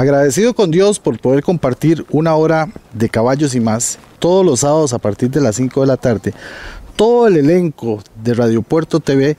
Agradecido con Dios por poder compartir una hora de caballos y más todos los sábados a partir de las 5 de la tarde. Todo el elenco de Radio Puerto TV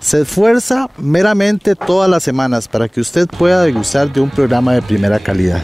se esfuerza meramente todas las semanas para que usted pueda degustar de un programa de primera calidad.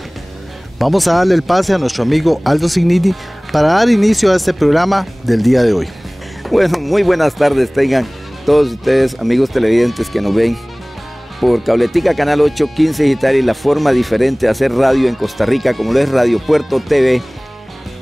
Vamos a darle el pase a nuestro amigo Aldo Signini para dar inicio a este programa del día de hoy. Bueno, muy buenas tardes tengan todos ustedes, amigos televidentes que nos ven por Cabletica Canal 815 Digital y la forma diferente de hacer radio en Costa Rica, como lo es Radio Puerto TV.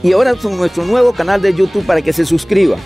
Y ahora con nuestro nuevo canal de YouTube para que se suscriba.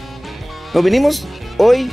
Nos vinimos hoy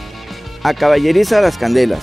a Caballeriza Las Candelas,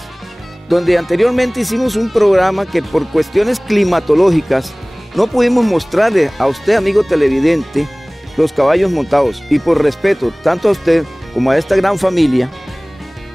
donde anteriormente hicimos un programa que por cuestiones climatológicas no pudimos mostrarle a usted, amigo televidente, los caballos montados. Y por respeto tanto a usted como a esta gran familia,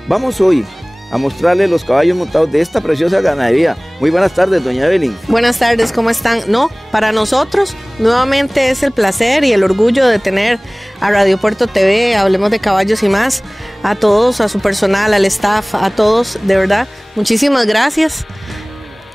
vamos hoy a mostrarle los caballos montados de esta preciosa ganadería. Muy buenas tardes, doña Evelyn. Buenas tardes, ¿cómo están? No, para nosotros nuevamente es el placer y el orgullo de tener a Radio Puerto TV, Hablemos de Caballos y más, a todos, a su personal, al staff, a todos, de verdad, muchísimas gracias.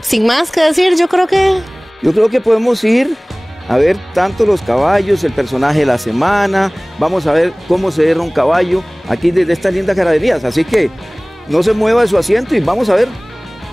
Sin más que decir, yo creo que... Yo creo que podemos ir a ver tanto los caballos, el personaje de la semana, vamos a ver cómo se erra un caballo aquí desde estas lindas ganaderías. Así que no se mueva de su asiento y vamos a ver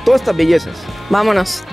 todas estas bellezas. Vámonos.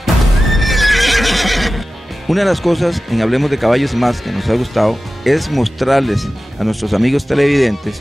Una de las cosas en Hablemos de Caballos y más que nos ha gustado es mostrarles a nuestros amigos televidentes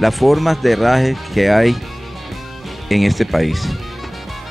las formas de herraje que hay en este país.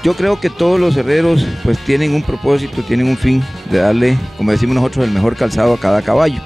Yo creo que todos los herreros pues tienen un propósito, tienen un fin de darle, como decimos nosotros, el mejor calzado a cada caballo.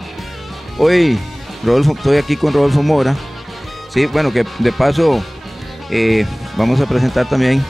Hoy Rodolfo, estoy aquí con Rodolfo Mora. Sí, bueno, que de paso eh, vamos a presentar también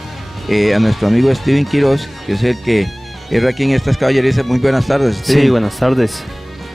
eh, a nuestro amigo Steven Quiroz, que es el que era aquí en estas caballerizas. Muy buenas tardes. Sí, buenas tardes.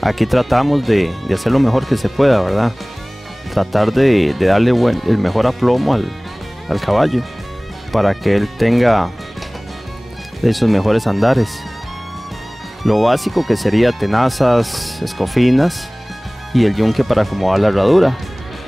Aquí tratamos de, hacer lo mejor que se pueda, ¿verdad? Tratar de, darle el mejor aplomo al, al caballo para que él tenga de sus mejores andares. Lo básico que sería tenazas, escofinas y el yunque para acomodar la herradura.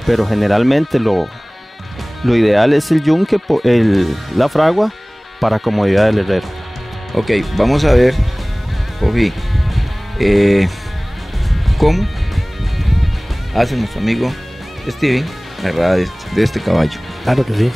Pero generalmente lo, lo ideal es el yunque, el, la fragua para comodidad del herrero. Ok, vamos a ver, Obi, eh, cómo hace nuestro amigo Steven la herrada de este, de este caballo. Claro que sí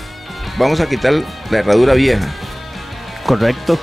vamos a quitar la herradura vieja. Correcto.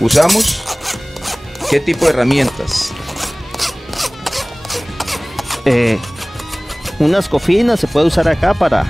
Usamos qué tipo de herramientas. Eh, unas cofinas se puede usar acá para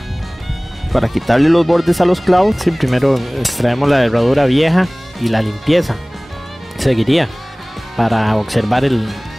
para quitarle los bordes a los clavos. Sí, primero extraemos la herradura vieja y la limpieza. Seguiría para observar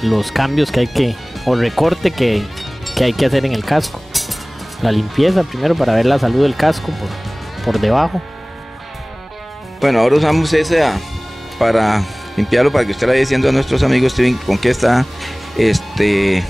los cambios que hay que o recorte que, que hay que hacer en el casco la limpieza primero para ver la salud del casco por, por debajo. Bueno, ahora usamos ese para limpiarlo para que usted le vaya diciendo a nuestros amigos Steven con qué está este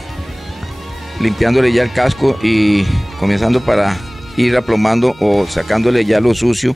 limpiándole ya el casco y comenzando para ir aplomando o sacándole ya lo sucio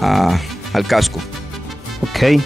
al casco. Ok.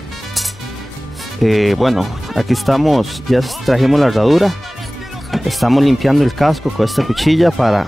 Eh, bueno, aquí estamos, ya trajimos la herradura. Estamos limpiando el casco con esta cuchilla para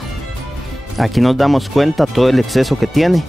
Aquí nos damos cuenta todo el exceso que tiene.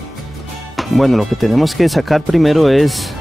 Bueno, lo que tenemos que sacar primero es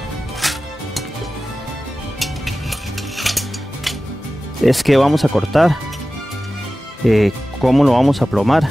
es que vamos a cortar, eh, cómo lo vamos a plomar.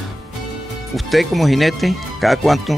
Usted como jinete, ¿cada cuánto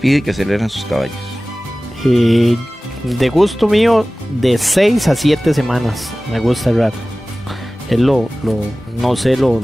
pide que aceleren sus caballos? Eh, de gusto mío, de 6 a 7 semanas me gusta el rato es lo, no sé lo,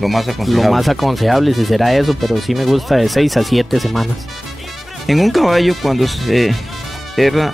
lo, más aconsejable. lo más aconsejable si será eso, pero sí me gusta de 6 a 7 semanas. En un caballo cuando se erra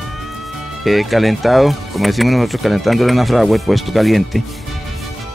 eh, calentado, como decimos nosotros, calentándolo en la fragua y puesto caliente,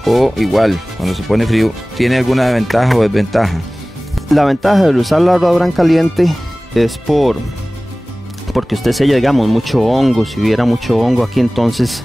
o igual, cuando se pone frío, ¿tiene alguna ventaja o desventaja? La ventaja de usar la herradura en caliente es por porque usted se digamos, mucho hongo, si hubiera mucho hongo aquí, entonces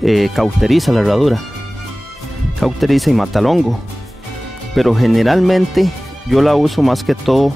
eh, cauteriza la herradura cauteriza y mata el hongo. Pero generalmente yo la uso más que todo,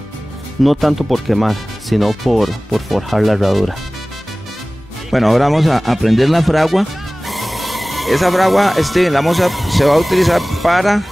no tanto por quemar, sino por, por forjar la herradura. Bueno, ahora vamos a aprender la fragua. Esa fragua este, la vamos a, se va a utilizar para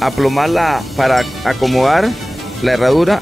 aplomarla, para acomodar la herradura,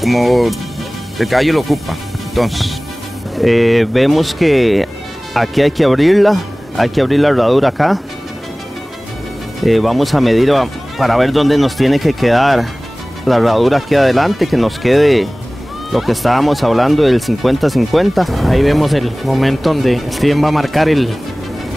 como El caballo lo ocupa. Entonces, Eh, vemos que aquí hay que abrirla, hay que abrir la herradura acá. Eh, vamos a medir para ver dónde nos tiene que quedar la herradura aquí adelante, que nos quede lo que estábamos hablando del 50-50. Ahí vemos el momento donde Steven va a marcar el,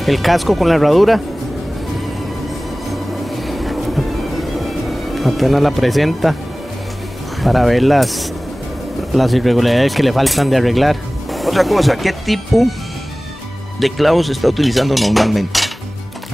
el casco con la herradura. Apenas la presenta para ver las, las irregularidades que le faltan de arreglar. otra cosa, ¿qué tipo de clavos se está utilizando normalmente?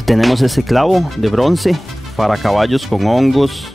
Tenemos ese clavo de bronce para caballos con hongos.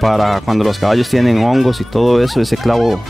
Para cuando los caballos tienen hongos y todo eso, ese clavo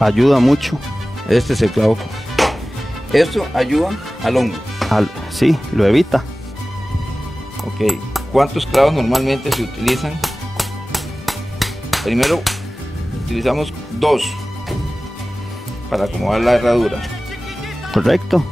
ayuda mucho. Este es el clavo. Esto ayuda al hongo. Al- sí, lo evita. Ok. ¿Cuántos clavos normalmente se utilizan? Primero utilizamos dos para acomodar la herradura. Correcto.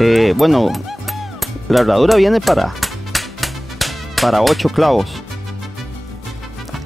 Eh, bueno, la herradura viene para para 8 clavos.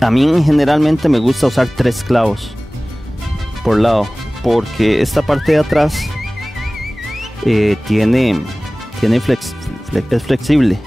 A mí generalmente me gusta usar tres clavos por lado, porque esta parte de atrás eh, tiene tiene es flexible.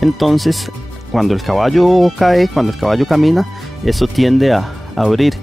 Entonces, cuando el caballo cae, cuando el caballo camina, eso tiende a abrir.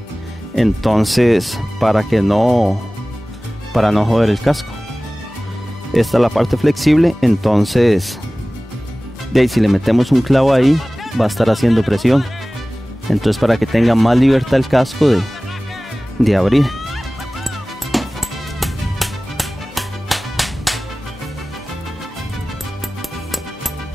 Entonces, para que no para no joder el casco. Esta es la parte flexible, entonces si le metemos un clavo ahí, va a estar haciendo presión. Entonces para que tenga más libertad el casco de, de abrir.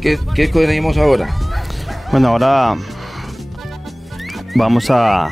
¿Qué, qué tenemos ahora? Bueno, ahora vamos a,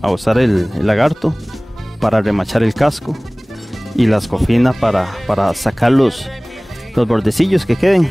a usar el, el lagarto para remachar el casco y la escofina para, para sacar los, los bordecillos que queden.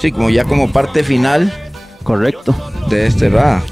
Sí, como ya como parte final Correcto. de este rada.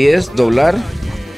Ahí es doblar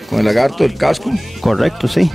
con el lagarto el casco. Correcto, sí.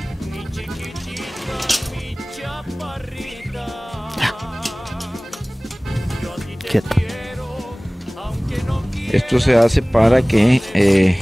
Quieto. Esto se hace para que eh,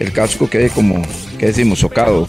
el casco quede como, ¿qué decimos? Socado.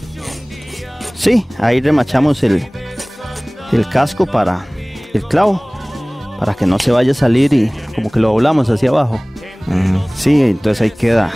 Sí, ahí remachamos el, el casco para el clavo, para que no se vaya a salir y como que lo doblamos hacia abajo. Ajá. Sí, entonces ahí queda,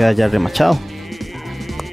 queda ya remachado.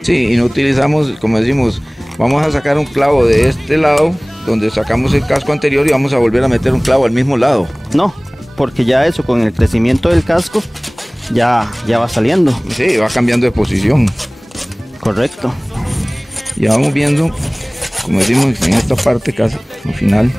Sí, y no utilizamos, como decimos, vamos a sacar un clavo de este lado, donde sacamos el casco anterior y vamos a volver a meter un clavo al mismo lado. No, porque ya eso con el crecimiento del casco ya, ya va saliendo. Sí, va cambiando de posición. Correcto. Ya vamos viendo, como decimos, en esta parte casi al final,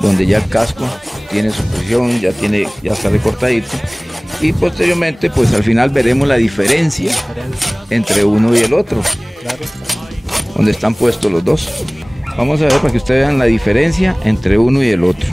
donde ya el casco tiene su posición, ya tiene, ya está recortadito. Y posteriormente, pues al final veremos la diferencia entre uno y el otro. Donde están puestos los dos. Vamos a ver para que ustedes vean la diferencia entre uno y el otro.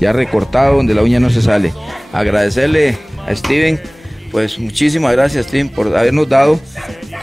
Ya recortado, donde la uña no se sale. Agradecerle a Steven, pues muchísimas gracias Steven por habernos dado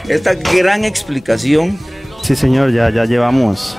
esta gran explicación Sí, señor, ya, ya llevamos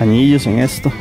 añillos en esto.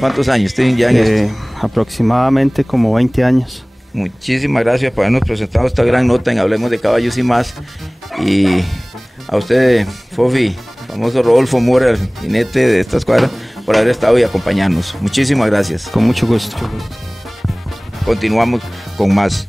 ¿Cuántos años tienen ya en Eh, esto? aproximadamente como 20 años. Muchísimas gracias por habernos presentado esta gran nota en Hablemos de Caballos y más. Y a usted, Fofi, famoso Rodolfo Mora, el jinete de esta escuadra, por haber estado y acompañarnos. Muchísimas gracias. Con mucho gusto. Continuamos con más.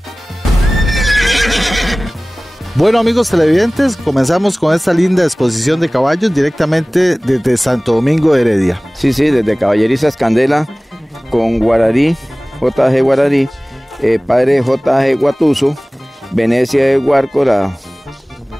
Bueno amigos televidentes, comenzamos con esta linda exposición de caballos directamente desde Santo Domingo de Heredia. Sí, sí, desde Caballerizas Candela con Guararí, JG Guararí, eh, padre JG Guatuso, Venecia de Huarco, la,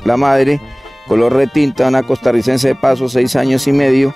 la madre, color retinta, una costarricense de paso, seis años y medio,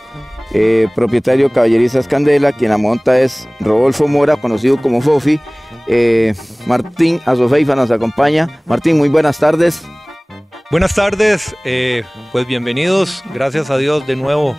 eh, propietario Caballerizas Candela, quien la monta es Rodolfo Mora, conocido como Fofi. Eh, Martín Azofeifa nos acompaña. Martín, muy buenas tardes. Buenas tardes, eh, pues bienvenidos, gracias a Dios de nuevo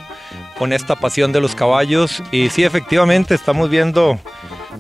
con esta pasión de los caballos. Y sí, efectivamente, estamos viendo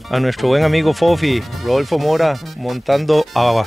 a nuestro buen amigo Fofi, Rodolfo Mora, montando a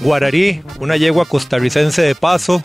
Guararí, una yegua costarricense de paso,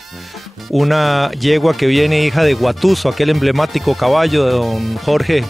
una yegua que viene hija de Guatuso, aquel emblemático caballo de don Jorge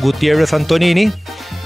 Gutiérrez Antonini,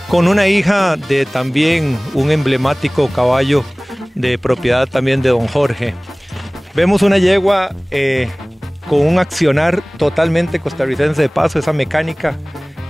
con una hija de también un emblemático caballo de propiedad también de don Jorge. Vemos una yegua eh, con un accionar totalmente costarricense de paso, esa mecánica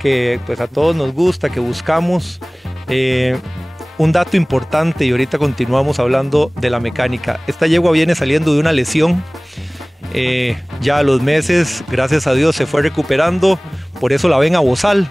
que pues a todos nos gusta, que buscamos. Eh, un dato importante y ahorita continuamos hablando de la mecánica. Esta yegua viene saliendo de una lesión. Eh, ya a los meses, gracias a Dios, se fue recuperando. Por eso la ven a bozal.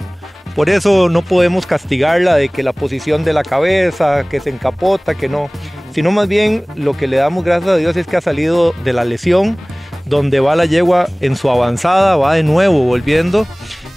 Por eso no podemos castigarla de que la posición de la cabeza, que se encapota, que no sino más bien lo que le damos gracias a Dios es que ha salido de la lesión, donde va la yegua en su avanzada, va de nuevo volviendo.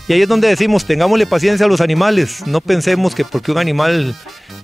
Y ahí es donde decimos, tengámosle paciencia a los animales, no pensemos que porque un animal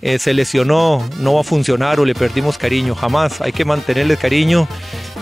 eh, se lesionó no va a funcionar o le perdimos cariño, jamás, hay que mantenerle cariño,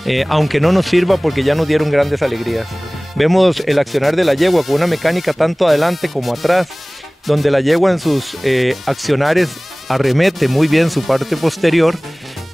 eh, aunque no nos sirva porque ya nos dieron grandes alegrías. Vemos el accionar de la yegua con una mecánica tanto adelante como atrás, donde la yegua en sus eh, accionares arremete muy bien su parte posterior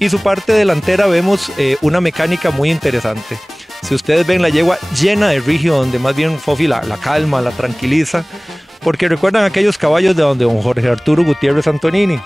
y su parte delantera vemos una mecánica muy interesante. Si ustedes ven la yegua llena de rigio, donde más bien Fofi la, calma, la tranquiliza, porque recuerdan aquellos caballos de donde don Jorge Arturo Gutiérrez Antonini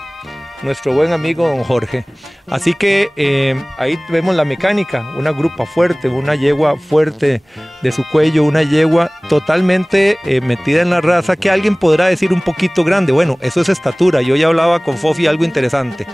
nuestro buen amigo don Jorge. Así que eh, ahí vemos la mecánica, una grupa fuerte, una yegua fuerte de su cuello, una yegua totalmente eh, metida en la raza que alguien podrá decir un poquito grande. Bueno, eso es estatura. Yo ya hablaba con Fofi algo interesante,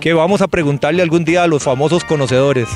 que vamos a preguntarle algún día a los famosos conocedores,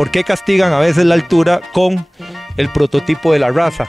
¿por qué castigan a veces la altura con el prototipo de la raza?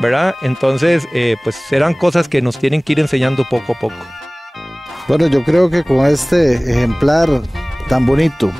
¿Verdad? Entonces, eh, pues serán cosas que nos tienen que ir enseñando poco a poco. Bueno, yo creo que con este ejemplar tan bonito,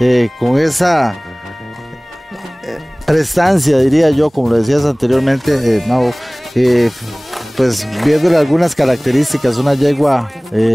eh, con esa eh, prestancia, diría yo, como lo decías anteriormente, eh, Mau, pues viéndole algunas características, una yegua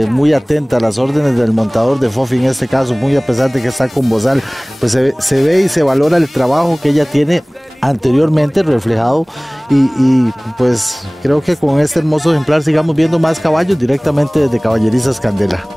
muy atenta a las órdenes del montador de Fofi en este caso, muy a pesar de que está con bozal, pues se ve y se valora el trabajo que ella tiene anteriormente reflejado y, pues creo que con este hermoso ejemplar sigamos viendo más caballos directamente desde Caballerizas Candela.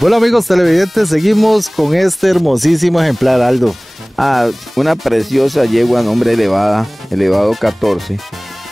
Bueno amigos televidentes, seguimos con este hermosísimo ejemplar, Aldo. Ah, una preciosa yegua, nombre elevada, elevado 14,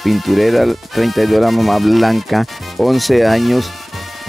pinturera 32 la mamá blanca, 11 años,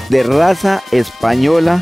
de raza española,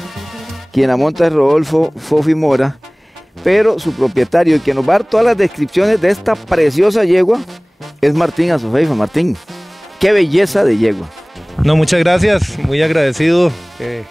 quien la monta es Rodolfo Fofi Mora, pero su propietario y quien nos va a dar todas las descripciones de esta preciosa yegua es Martín Azofeifa. Martín, qué belleza de yegua. No, muchas gracias, muy agradecido eh,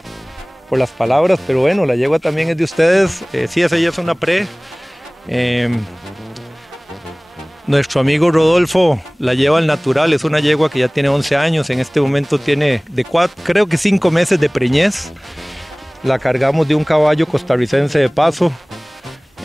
por las palabras, pero bueno, la yegua también es de ustedes. Eh, sí, esa ya es una pre. Em, nuestro amigo Rodolfo la lleva al natural, es una yegua que ya tiene 11 años, en este momento tiene de creo que 5 meses de preñez. La cargamos de un caballo costarricense de paso,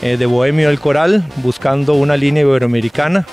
eh, de Bohemio del Coral, buscando una línea iberoamericana.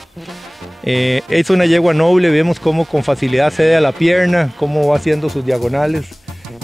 Eh, es una yegua noble, vemos cómo con facilidad cede a la pierna, cómo va haciendo sus diagonales.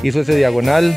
Hizo ese diagonal.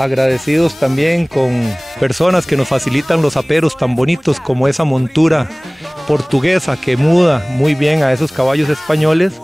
Agradecidos también con personas que nos facilitan los aperos tan bonitos como esa montura portuguesa que muda muy bien a esos caballos españoles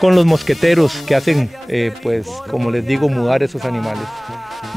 con los mosqueteros que hacen, eh, pues, como les digo, mudar esos animales.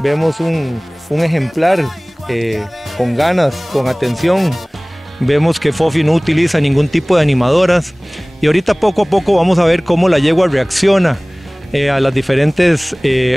Vemos un, un ejemplar eh, con ganas, con atención. Vemos que Fofi no utiliza ningún tipo de animadoras y ahorita poco a poco vamos a ver cómo la yegua reacciona eh, a las diferentes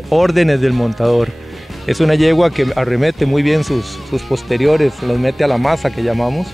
órdenes del montador. Es una yegua que arremete muy bien sus, sus posteriores, los mete a la masa que llamamos.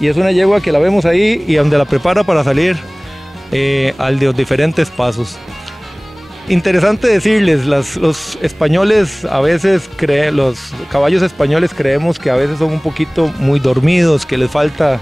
Y es una yegua que la vemos ahí y donde la prepara para salir al de los diferentes pasos. Interesante decirles, los españoles a veces creen, los caballos españoles creemos que a veces son un poquito muy dormidos, que les falta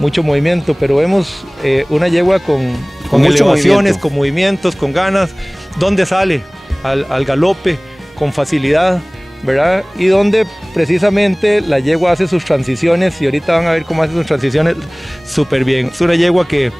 mucho movimiento, pero vemos eh, una yegua con, con, elevaciones, con movimientos, con ganas, donde sale al, al, galope con facilidad, ¿verdad? Y donde precisamente la yegua hace sus transiciones y ahorita van a ver cómo hace sus transiciones súper bien. Es una yegua que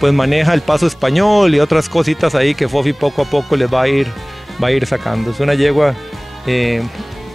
pues maneja el paso español y otras cositas ahí que Fofi poco a poco les va a ir, va a ir sacando. Es una yegua eh,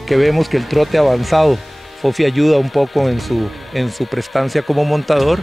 que vemos que el trote avanzado Fofi ayuda un poco en su, en su prestancia como montador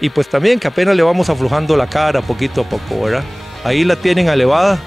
y pues también que apenas le vamos aflojando la cara poquito a poco, ¿verdad? Ahí la tienen elevada,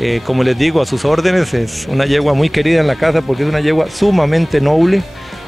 eh, como les digo, a sus órdenes, es una yegua muy querida en la casa porque es una yegua sumamente noble,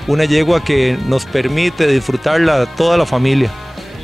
una yegua que nos permite disfrutarla toda la familia.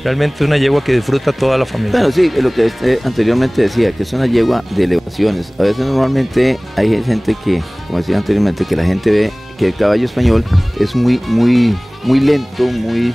Realmente una yegua que disfruta toda la familia. Bueno, sí, lo que este anteriormente decía, que es una yegua de elevaciones. A veces normalmente hay gente que, como decía anteriormente, que la gente ve que el caballo español es muy, muy, muy lento, muy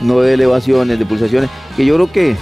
no de elevaciones, de pulsaciones, que yo creo que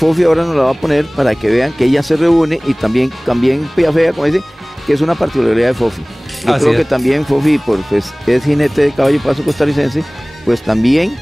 Fofi ahora nos la va a poner para que vean que ella se reúne y también, también Pia Fea, como dice, que es una particularidad de Fofi. Yo Así creo que también Fofi, por, pues, es jinete de caballo paso costarricense, pues también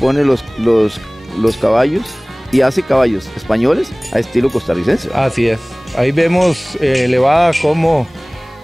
pone los, los, los caballos y hace caballos españoles a estilo costarricense. Así es. Ahí vemos eh, elevada cómo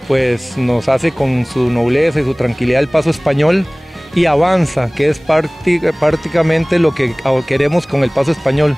pues nos hace con su nobleza y su tranquilidad el paso español y avanza, que es prácticamente lo que queremos con el paso español.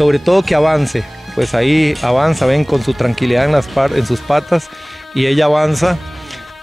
Sobre todo que avance. Pues ahí avanza, ven con su tranquilidad en, las sus patas y ella avanza.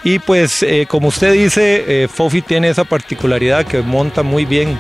Y pues eh, como usted dice, eh, Fofi tiene esa particularidad que monta muy bien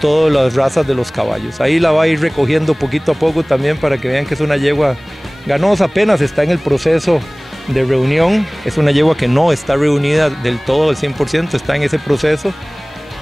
todas las razas de los caballos. Ahí la va a ir recogiendo poquito a poco también para que vean que es una yegua ganosa, apenas está en el proceso de reunión, es una yegua que no está reunida del todo al 100%, está en ese proceso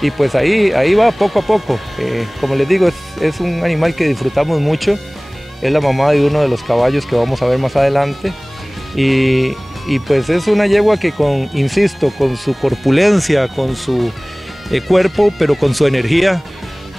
y pues ahí, ahí va poco a poco. Eh, como les digo, es, es un animal que disfrutamos mucho, es la mamá de uno de los caballos que vamos a ver más adelante y, y pues es una yegua que con, insisto, con su corpulencia, con su eh, cuerpo, pero con su energía,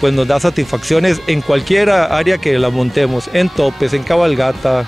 pues nos da satisfacciones en cualquier área que la montemos, en topes, en cabalgata,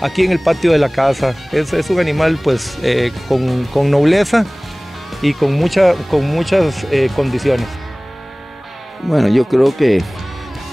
aquí en el patio de la casa. Es, es un animal pues eh, con, con nobleza y con, mucha, con muchas eh, condiciones. Bueno, yo creo que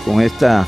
con esta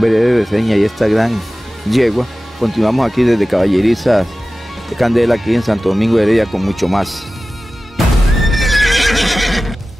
breve reseña y esta gran yegua, continuamos aquí desde Caballerizas de Candela, aquí en Santo Domingo de Heredia, con mucho más.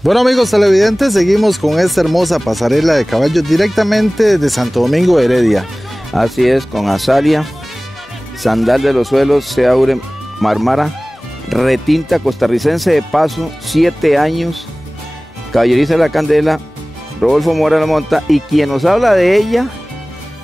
Bueno amigos televidentes, seguimos con esta hermosa pasarela de caballos directamente de Santo Domingo de Heredia. Así es, con Azalia, Sandal de los Suelos, Seaure Marmara, retinta costarricense de paso, siete años, Caballeriza de la Candela, Rodolfo Mora la Monta, y quien nos habla de ella,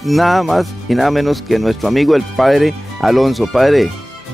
nada más y nada menos que nuestro amigo el padre Alonso. Padre,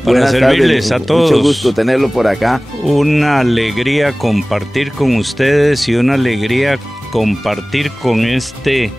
Para buenas servirles a Mucho todos. gusto tenerlo por acá. Una alegría compartir con ustedes y una alegría compartir con este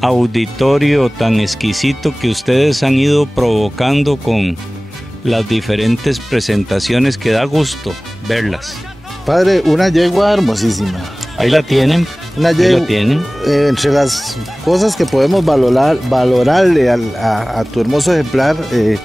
auditorio tan exquisito que ustedes han ido provocando con las diferentes presentaciones que da gusto verlas. Padre, una yegua hermosísima. Ahí la tienen, Una ahí yegua, la tienen. eh, entre las cosas que podemos valorar, valorarle al- a, a tu hermoso ejemplar, eh,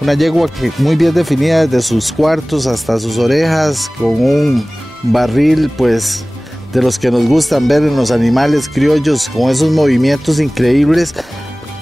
una yegua que muy bien definida desde sus cuartos hasta sus orejas, con un barril, pues de los que nos gustan ver en los animales criollos, con esos movimientos increíbles.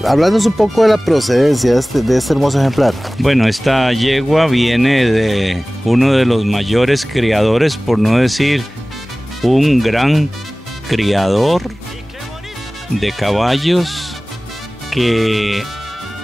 Hablándonos un poco de la procedencia de este, de este hermoso ejemplar. Bueno, esta yegua viene de uno de los mayores criadores, por no decir un gran criador de caballos que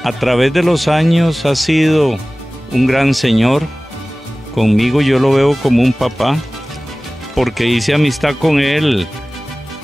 a través de los años ha sido un gran señor. Conmigo yo lo veo como un papá, porque hice amistad con él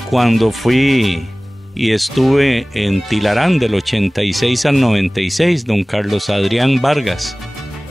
cuando fui y estuve en Tilarán del 86 al 96, don Carlos Adrián Vargas,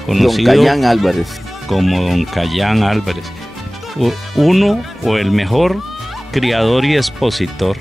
Don conocido Cayán Álvarez. como don Cayán Álvarez. Uno o el mejor criador y expositor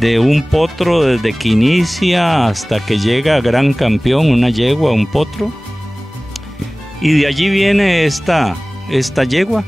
de un potro desde que inicia hasta que llega a gran campeón, una yegua, un potro. Y de allí viene esta, esta yegua,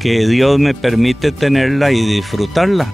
que Dios me permite tenerla y disfrutarla.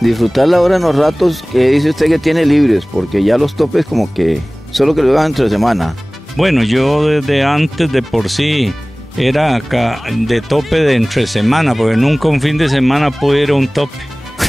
Disfrutarla ahora en los ratos que dice usted que tiene libres, porque ya los topes como que solo que lo hagan entre semana. Bueno, yo desde antes de por sí era acá de tope de entre semana, porque nunca un fin de semana pude ir a un tope,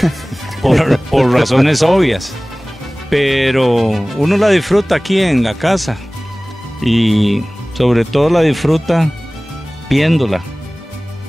por, por razones obvias. Pero uno la disfruta aquí en la casa y sobre todo la disfruta viéndola,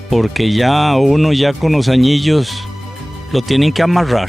porque ya uno ya con los añillos lo tienen que amarrar.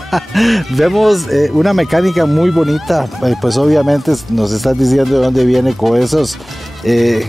Vemos eh, una mecánica muy bonita, eh, pues obviamente nos estás diciendo de dónde viene con esos eh,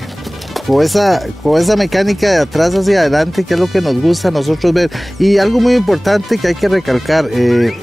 con esa, con esa mecánica de atrás hacia adelante, que es lo que nos gusta a nosotros ver. Y algo muy importante que hay que recalcar, de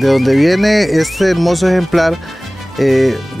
donde viene este hermoso ejemplar,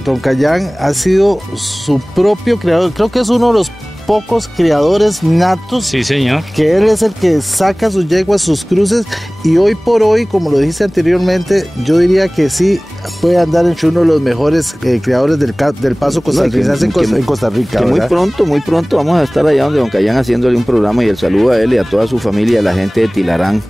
Don Cayán ha sido su propio creador. Creo que es uno de los pocos criadores natos. Sí, señor. Que él es el que saca sus yeguas, sus cruces. Y hoy por hoy, como lo dije anteriormente, yo diría que sí puede andar entre uno de los mejores eh, criadores del, del paso costarricense en, en, Costa Rica. muy pronto, muy pronto vamos a estar allá donde Don Cayán haciéndole un programa y el saludo a él y a toda su familia, a la gente de Tilarán.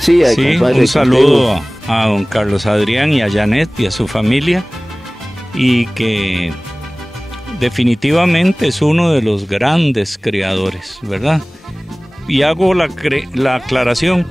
Sí, sí un saludo a don Carlos Adrián y a Janet y a su familia y que definitivamente es uno de los grandes creadores, ¿verdad? Y hago la, la aclaración,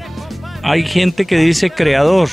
hay gente que dice creador,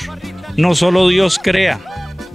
no solo Dios crea,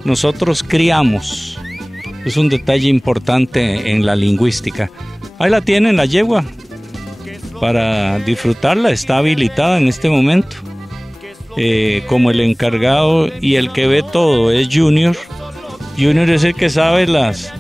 nosotros criamos. Es un detalle importante en la lingüística. Ahí la tienen la yegua. Para disfrutarla está habilitada en este momento. Eh, como el encargado y el que ve todo es Junior. Junior es el que sabe las,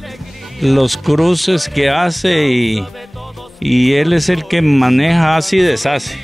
los cruces que hace y, y él es el que maneja, hace y deshace.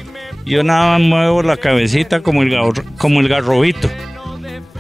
Yo nada más muevo la cabecita como el, como el garrobito.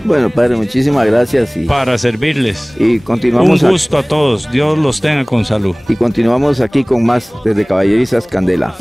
Bueno, padre, muchísimas gracias. Y, Para servirles. Y continuamos. Un gusto a, todos. Dios los tenga con salud. Y continuamos aquí con más desde Caballerizas Candela.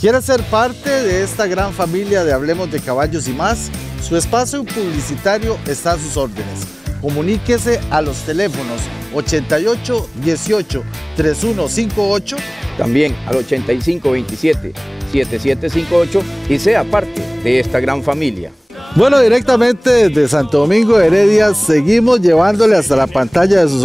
¿Quiere ser parte de esta gran familia de Hablemos de Caballos y más? Su espacio publicitario está a sus órdenes. Comuníquese a los teléfonos 88 18 3158 también al 85 27 7758 y sea parte de esta gran familia. Bueno, directamente desde Santo Domingo de Heredia seguimos llevándole hasta la pantalla de sus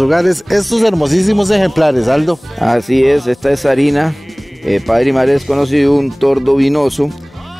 hogares estos hermosísimos ejemplares, Aldo. Así es, esta es harina eh, padre y madre desconocido, un tordo vinoso,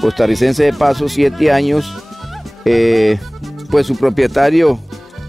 costarricense de paso, siete años. Eh, pues su propietario,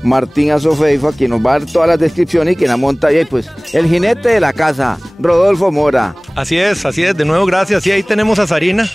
Martín Azofeifa, quien nos va a dar todas las descripciones y quien la monta ahí, pues el jinete de la casa, Rodolfo Mora. Así es, así es, de nuevo gracias. Y ahí tenemos a Sarina,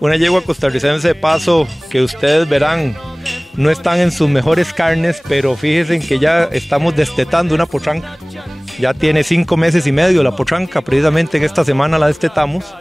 una yegua costarricense de paso que ustedes verán no están en sus mejores carnes, pero fíjense que ya estamos destetando una potranca. Ya tiene cinco meses y medio la potranca, precisamente en esta semana la destetamos.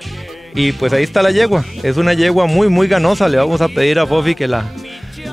Y pues ahí está la yegua. Es una yegua muy, muy ganosa. Le vamos a pedir a Fofi que la,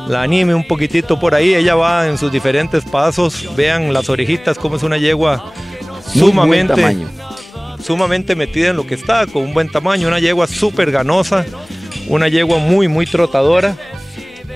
la anime un poquitito por ahí. Ella va en sus diferentes pasos. Vean las orejitas, como es una yegua sumamente, sumamente metida en lo que está, con un buen tamaño. Una yegua súper ganosa. Una yegua muy, muy trotadora.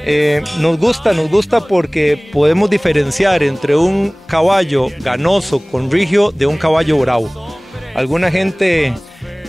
Eh, nos gusta, nos gusta porque podemos diferenciar entre un caballo ganoso con rigio de un caballo bravo. Alguna gente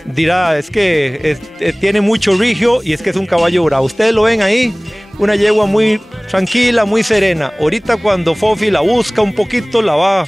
dirá, es que eh, tiene mucho rigio y es que es un caballo bravo. Ustedes lo ven ahí, una yegua muy tranquila, muy serena. Ahorita cuando Fofi la busca un poquito, la va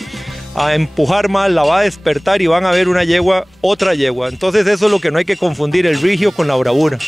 a empujar más, la va a despertar y van a ver una yegua, otra yegua. Entonces eso es lo que no hay que confundir, el rigio con la bravura.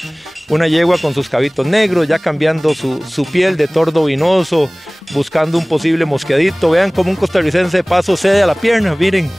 Una yegua con sus cabitos negros, ya cambiando su, piel de tordo vinoso, buscando un posible mosquedito. Vean cómo un costarricense de paso cede a la pierna, miren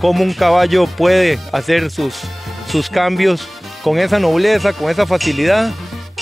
cómo un caballo puede hacer sus, sus cambios con esa nobleza, con esa facilidad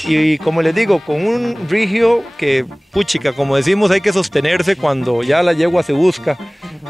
y como les digo, con un rigio que, puchica, como decimos, hay que sostenerse cuando ya la yegua se busca,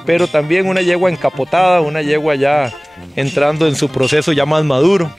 pero también una yegua encapotada, una yegua ya entrando en su proceso ya más maduro.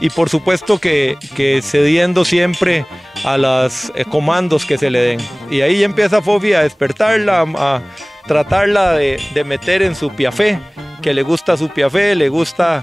Y por supuesto que, cediendo siempre a los eh, comandos que se le den. Y ahí empieza Fofi a despertarla, a tratarla de, meter en su piafé, que le gusta su piafé, le gusta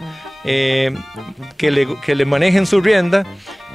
eh, que, le, que le manejen su rienda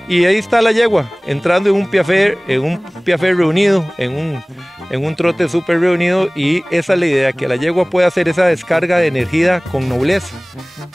y ahí está la yegua, entrando en un piafé, en un reunido, en un, en un trote súper reunido. Y esa es la idea, que la yegua pueda hacer esa descarga de energía con nobleza,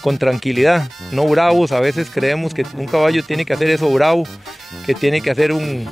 con tranquilidad, no bravos. A veces creemos que un caballo tiene que hacer eso bravo, que tiene que hacer un,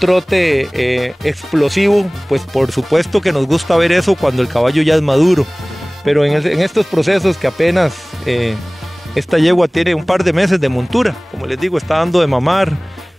trote eh, explosivo. Pues por supuesto que nos gusta ver eso cuando el caballo ya es maduro. Pero en, estos procesos que apenas... Eh, esta yegua tiene un par de meses de montura, como les digo, está dando de mamar.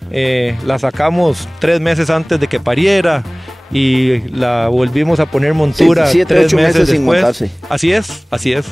Eh, la sacamos tres meses antes de que pariera y la volvimos a poner montura tres meses, después. así es, así es.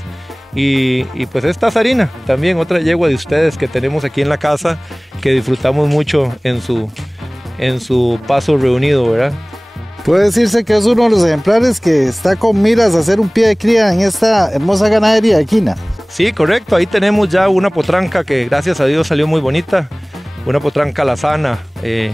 Y, pues esta Sarina, también otra yegua de ustedes que tenemos aquí en la casa, que disfrutamos mucho en su, en su paso reunido, ¿verdad? Puede decirse que es uno de los ejemplares que está con miras a hacer un pie de cría en esta hermosa ganadería de Quina. Sí, correcto. Ahí tenemos ya una potranca que gracias a Dios salió muy bonita. Una potranca lazana eh,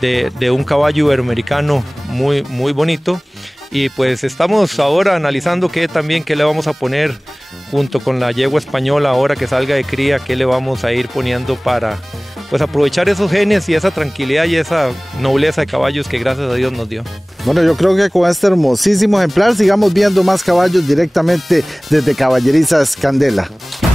de, de, un caballo iberoamericano muy, muy bonito. Y pues estamos ahora analizando qué también qué le vamos a poner junto con la yegua española ahora que salga de cría, qué le vamos a ir poniendo para pues aprovechar esos genes y esa tranquilidad y esa nobleza de caballos que gracias a Dios nos dio. Bueno, yo creo que con este hermosísimo ejemplar sigamos viendo más caballos directamente desde Caballerizas Candela.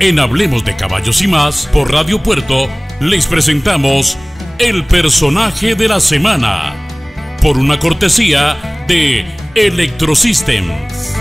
En Hablemos de Caballos y más por Radio Puerto, les presentamos el personaje de la semana por una cortesía de Electrosystems.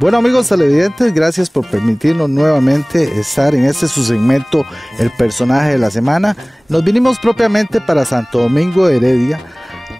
Bueno amigos televidentes, gracias por permitirnos nuevamente estar en este su segmento El personaje de la semana. Nos vinimos propiamente para Santo Domingo de Heredia,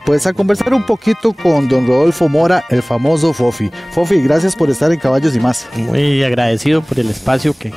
pues a conversar un poquito con don Rodolfo Mora, el famoso Fofi. Fofi, gracias por estar en Caballos y más. Muy agradecido por el espacio que,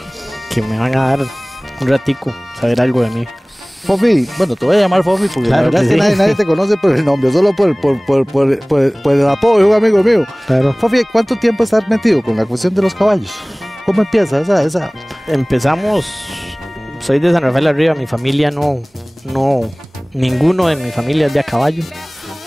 que me van a dar un ratico, saber algo de mí. Fofi, bueno, te voy a llamar Fofi porque Claro la verdad que es que sí. nadie, nadie te conoce por el nombre, solo por, por, por, por, por- por el apodo de un amigo mío. Claro. Fofi, ¿cuánto tiempo estás metido con la cuestión de los caballos? ¿Cómo empieza esa, esa? Empezamos, soy de San Rafael Arriba, mi familia no, no, ninguno de mi familia es de a caballo.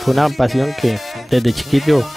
Fue una pasión que desde chiquito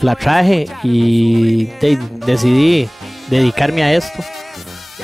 la traje y de- decidí dedicarme a esto.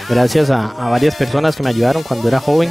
Gracias a, a varias personas que me ayudaron cuando era joven.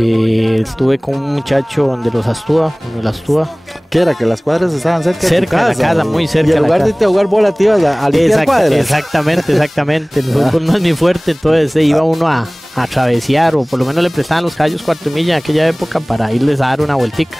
Eh, estuve con un muchacho de los Astúa, de los Astúa, ¿Qué era? Que las cuadras estaban cerca, Cerca de de tu la casa. casa, ¿no? muy cerca Y de en la lugar de casa. a jugar bola, te ibas a, a limpiar Exact- cuadras. exactamente, exactamente. El fútbol no es mi fuerte, entonces eh, iba uno a, a travesear o por lo menos le prestaban los caballos cuarto milla en aquella época para irles a dar una vueltica.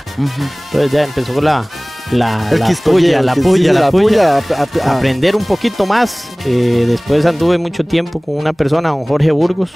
Entonces ya empezó la, la, la puya, la puya, la puya. a- a- a- Aprender un poquito más. Eh, después anduve mucho tiempo con una persona, don Jorge Burgos,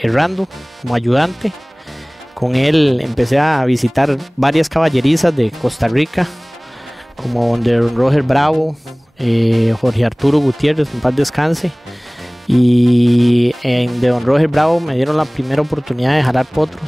errando como ayudante. Con él empecé a visitar varias caballerizas de Costa Rica, como donde don Roger Bravo, eh, Jorge Arturo Gutiérrez, en paz descanse. Y en de don Roger Bravo me dieron la primera oportunidad de jalar potros.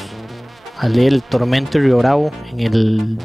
Jalé el Tormento Río Bravo en el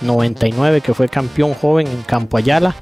99, que fue campeón joven en Campo Ayala.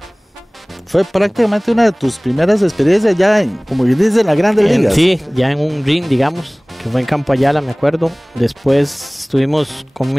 Fue prácticamente una de tus primeras experiencias ya, en, como bien dice, en la Grandes En- Ligas. sí, ya en un ring, digamos, que fue en Campo Ayala, me acuerdo. Después estuvimos con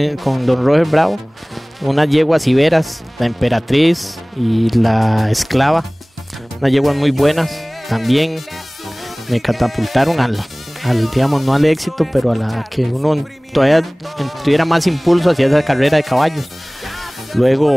Don Roger Bravo, unas yeguas iberas, la Emperatriz y la Esclava. Unas yeguas muy buenas. También me catapultaron al, al, digamos, no al éxito, pero a la que uno todavía tuviera más impulso hacia esa carrera de caballos. Luego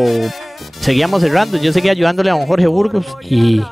seguíamos cerrando, yo seguía ayudándole a don Jorge Burgos y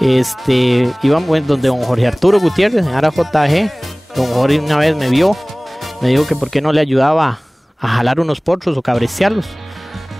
este íbamos donde don Jorge Arturo Gutiérrez, en JG. Don Jorge una vez me vio, me dijo que por qué no le ayudaba a jalar unos potros o cabrestearlos.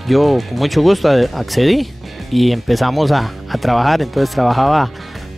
Yo con mucho gusto accedí y empezamos a, trabajar. Entonces trabajaba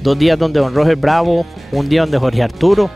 dos días donde don Roger Bravo, un día donde Jorge Arturo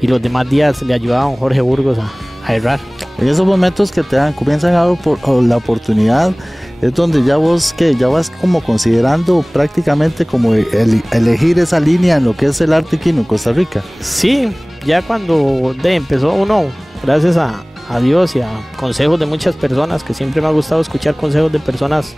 y los demás días le ayudaba a don Jorge Burgos a, a errar. En esos momentos que te dan, comienzan a dar la oportunidad, es donde ya vos que ya vas como considerando prácticamente como el- elegir esa línea en lo que es el arte equino en Costa Rica. Sí, ya cuando de, empezó uno, gracias a, a Dios y a consejos de muchas personas, que siempre me ha gustado escuchar consejos de personas,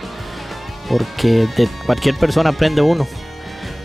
porque de cualquier persona aprende uno.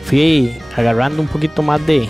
Fui agarrando un poquito más de,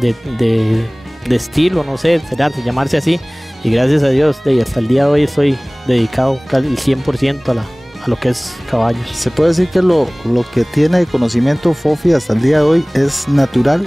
de, de- de estilo, no sé, será, llamarse así, y gracias a Dios, de, hasta el día de hoy estoy dedicado casi el 100% a, la, a lo que es caballos. Se puede decir que lo, lo que tiene de conocimiento Fofi hasta el día de hoy es natural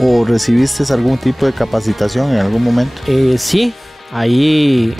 o recibiste algún tipo de capacitación en algún momento. Eh, sí, ahí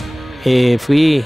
eh, fui,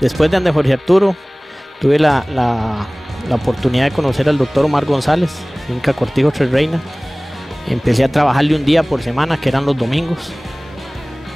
después de Ande Jorge Arturo, tuve la, la- la oportunidad de conocer al doctor Omar González, finca Cortijo Tres Reinas. Empecé a trabajarle un día por semana, que eran los domingos.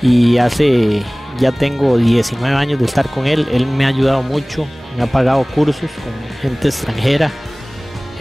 Y hace, ya tengo 19 años de estar con él. Él me ha ayudado mucho, me ha pagado cursos con gente extranjera.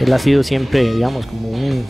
Él ha sido siempre, digamos, como un,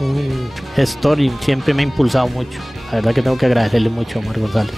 un gestor y siempre me ha impulsado mucho. La verdad que tengo que agradecerle mucho a Omar González.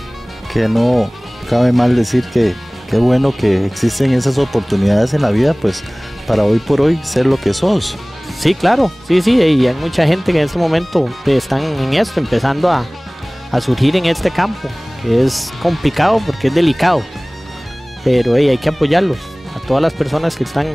Que no cabe mal decir que qué bueno que existen esas oportunidades en la vida, pues para hoy por hoy ser lo que sos. Sí, claro, sí, sí, y hay mucha gente que en este momento están en esto, empezando a, a surgir en este campo, es complicado porque es delicado. Pero hey, hay que apoyarlos, a todas las personas que están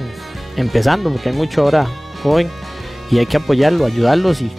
empezando, porque hay mucho ahora joven, y hay que apoyarlos, ayudarlos y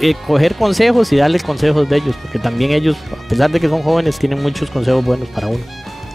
eh, coger consejos y darles consejos de ellos, porque también ellos, a pesar de que son jóvenes, tienen muchos consejos buenos para uno.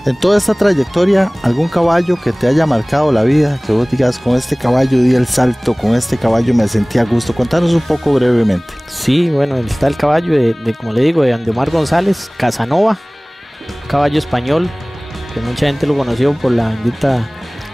En toda esta trayectoria, algún caballo que te haya marcado la vida, que vos digas, con este caballo di el salto, con este caballo me sentí a gusto. Contanos un poco brevemente. Sí, bueno, está el caballo de, de, como le digo, de Andemar González, Casanova, caballo español, que mucha gente lo conoció por la bendita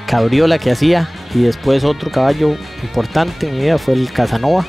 cabriola que hacía. Y después otro caballo importante en mi vida fue el Casanova.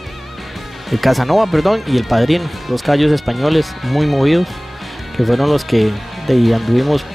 El Casanova, perdón, y el Padrino, dos caballos españoles muy movidos, que fueron los que de anduvimos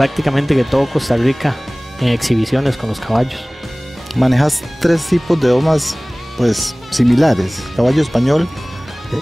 prácticamente que todo Costa Rica en exhibiciones con los caballos. Manejas tres tipos de domas pues similares, caballo español,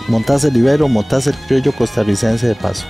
montás el ibero, montás el criollo costarricense de paso.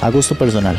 A gusto personal.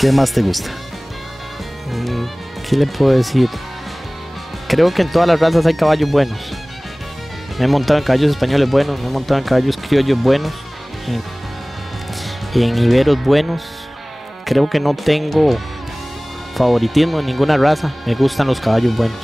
¿Qué más te gusta? ¿Qué le puedo decir? Creo que en todas las razas hay caballos buenos. Me he montado en caballos españoles buenos, me he montado en caballos criollos buenos, en, en iberos buenos. Creo que no tengo favoritismo en ninguna raza. Me gustan los caballos buenos.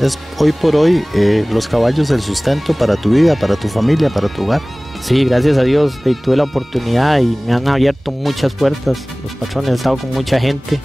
Es hoy por hoy eh, los caballos el sustento para tu vida, para tu familia, para tu hogar. Sí, gracias a Dios tuve la oportunidad y me han abierto muchas puertas. Los patrones han estado con mucha gente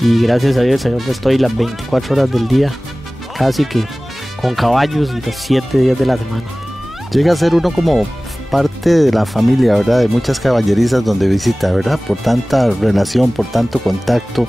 y gracias a Dios Señor estoy las 24 horas del día, casi que con caballos y los 7 días de la semana. Llega a ser uno como parte de la familia, ¿verdad? De muchas caballerizas donde visita, ¿verdad? Por tanta relación, por tanto contacto,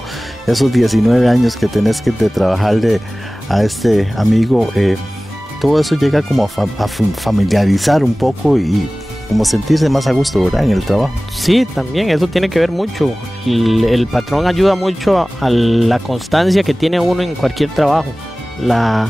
esos 19 años que tenés que de trabajarle a este amigo, eh, todo eso llega como a, fa a, familiarizar un poco y como sentirse más a gusto, ¿verdad? En el trabajo. Sí, también, eso tiene que ver mucho. El, patrón ayuda mucho a, la constancia que tiene uno en cualquier trabajo. La,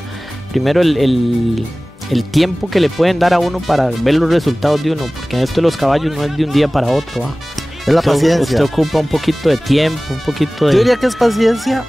primero el el tiempo que le pueden dar a uno para ver los resultados de uno, porque en esto de los caballos no es de un día para otro. ¿ah? Es la paciencia. Usted ocupa un poquito de tiempo, un poquito de... Yo diría que es paciencia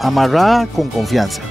amarrada con confianza.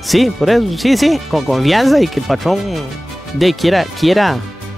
Sí, por eso, sí, sí, con confianza y que el patrón de quiera, quiera,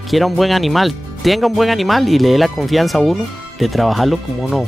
quiera un buen animal, tenga un buen animal y le dé la confianza a uno de trabajarlo como uno.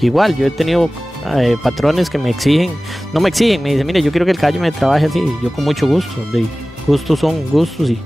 Igual, yo he tenido eh, patrones que me exigen, no me exigen, me dicen, mire, yo quiero que el caballo me trabaje así, yo con mucho gusto. De, gustos son gustos y,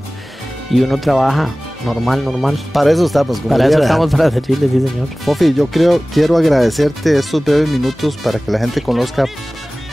y uno trabaja normal, normal. Para eso estamos. Como para eso estamos, para servirle, sí señor. Fofi, yo creo, quiero agradecerte estos breves minutos para que la gente conozca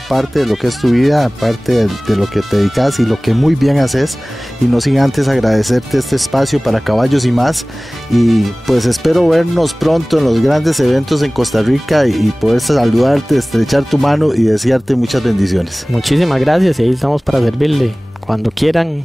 parte de lo que es tu vida, parte de, de, lo que te dedicas y lo que muy bien haces. Y no sin antes agradecerte este espacio para caballos y más. Y pues espero vernos pronto en los grandes eventos en Costa Rica y, y poder saludarte, estrechar tu mano y desearte muchas bendiciones. Muchísimas gracias y ahí estamos para servirle. Cuando quieran,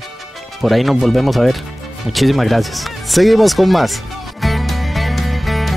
por ahí nos volvemos a ver. Muchísimas gracias. Seguimos con más.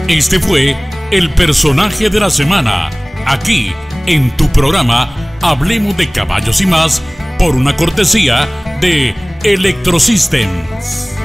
Este fue el personaje de la semana, aquí en tu programa Hablemos de caballos y más, por una cortesía de Electrosystems.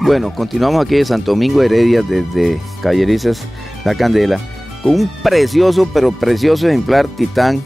Bueno, continuamos aquí de Santo Domingo Heredia desde Callerizas La Candela un precioso, pero precioso ejemplar titán,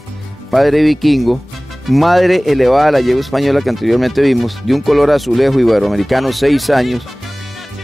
padre vikingo, madre elevada a la yegua española que anteriormente vimos, de un color azulejo iberoamericano, 6 años.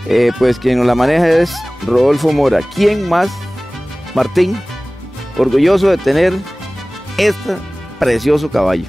Eh, pues quien nos la maneja es Rodolfo Mora. ¿Quién más? Martín, orgulloso de tener este precioso caballo.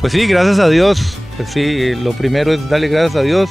Pues sí, gracias a Dios. Pues sí, lo primero es darle gracias a Dios.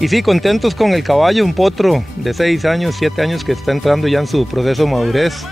Y sí, contentos con el caballo, un potro de 6 años, 7 años que está entrando ya en su proceso de madurez.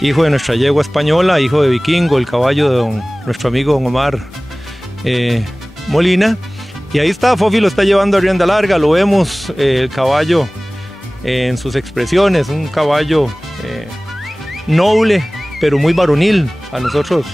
Hijo de nuestra yegua española, hijo de vikingo, el caballo de nuestro amigo don Omar eh, Molina. Y ahí está, Fofi lo está llevando a rienda larga, lo vemos, eh, el caballo eh, en sus expresiones, un caballo noble, pero muy varonil. A nosotros,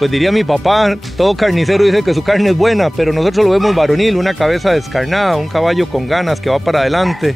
pues diría mi papá, todo carnicero dice que su carne es buena, pero nosotros lo vemos varonil, una cabeza descarnada, un caballo con ganas que va para adelante,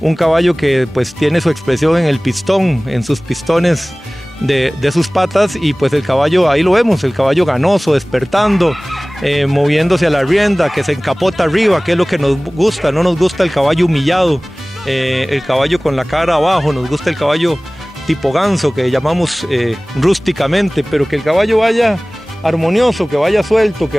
un caballo que pues tiene su expresión en el pistón, en sus pistones de, sus patas y pues el caballo, ahí lo vemos, el caballo ganoso, despertando, eh, moviéndose a la rienda, que se encapota arriba, que es lo que nos gusta, no nos gusta el caballo humillado, eh, el caballo con la cara abajo, nos gusta el caballo tipo ganso, que llamamos eh, rústicamente, pero que el caballo vaya armonioso, que vaya suelto, que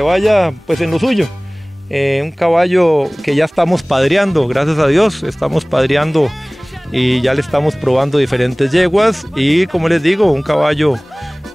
vaya pues en lo suyo. Eh, un caballo que ya estamos padreando, gracias a Dios, estamos padreando y ya le estamos probando diferentes yeguas y como les digo, un caballo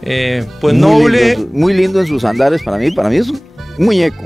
eh, pues muy noble. Lindo, muy lindo en sus andares para mí, para mí es un muñeco.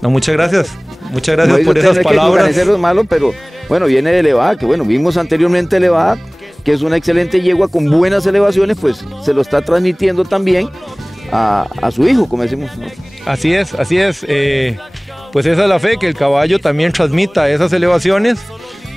No, muchas gracias, muchas gracias No por esas que palabras. es malo, pero bueno, viene de elevada, que bueno, vimos anteriormente elevada, que es una excelente yegua con buenas elevaciones, pues se lo está transmitiendo también a, a su hijo, como decimos. Así es, así es. eh, pues esa es la fe, que el caballo también transmita esas elevaciones.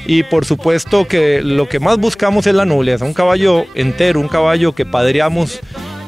Y por supuesto que lo que más buscamos es la nobleza. Un caballo entero, un caballo que padreamos,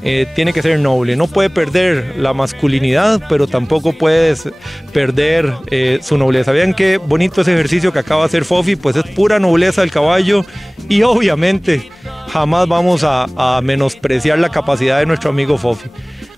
eh, tiene que ser noble. No puede perder la masculinidad, pero tampoco puedes perder eh, su nobleza. Vean qué bonito ese ejercicio que acaba de hacer Fofi, pues es pura nobleza del caballo. Y obviamente jamás vamos a, menospreciar la capacidad de nuestro amigo Fofi.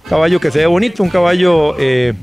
Caballo que se ve bonito, un caballo eh,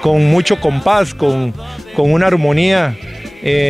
con mucho compás, con, con una armonía.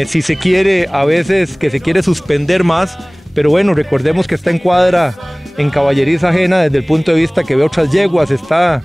si se quiere, a veces que se quiere suspender más, pero bueno, recordemos que está en cuadra en caballeriza ajena desde el punto de vista que ve otras yeguas, está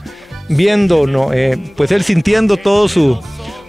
viendo, ¿no? Eh, pues él sintiendo todo su,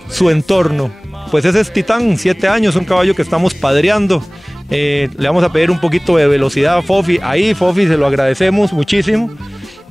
su entorno. Pues ese es Titán, siete años, un caballo que estamos padreando. Eh, le vamos a pedir un poquito de velocidad a Fofi. Ahí Fofi se lo agradecemos muchísimo.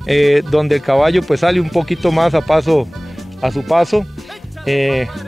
Eh, donde el caballo pues sale un poquito más a paso, a su paso.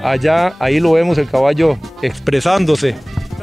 Allá, ahí lo vemos el caballo expresándose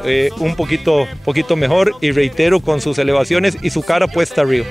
eh, un poquito, poquito mejor y reitero con sus elevaciones y su cara puesta arriba.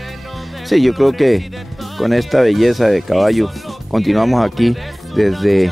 Sí, yo creo que con esta belleza de caballo continuamos aquí desde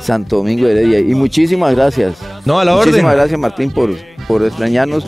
Santo Domingo de Heredia. Y muchísimas gracias. No, a la muchísimas orden. gracias Martín por, por extrañarnos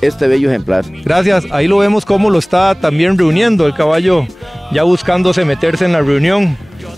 este bello ejemplar. Gracias, ahí lo vemos cómo lo está también reuniendo el caballo, ya buscándose meterse en la reunión,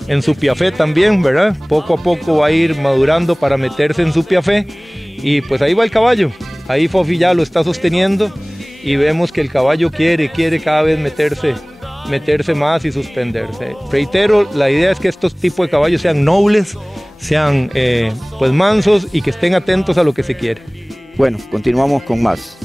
en su piafé también, ¿verdad? Poco a poco va a ir madurando para meterse en su piafé y pues ahí va el caballo, ahí Fofi ya lo está sosteniendo y vemos que el caballo quiere, quiere cada vez meterse, meterse más y suspenderse. Reitero, la idea es que estos tipos de caballos sean nobles, sean eh, pues mansos y que estén atentos a lo que se quiere. Bueno, continuamos con más.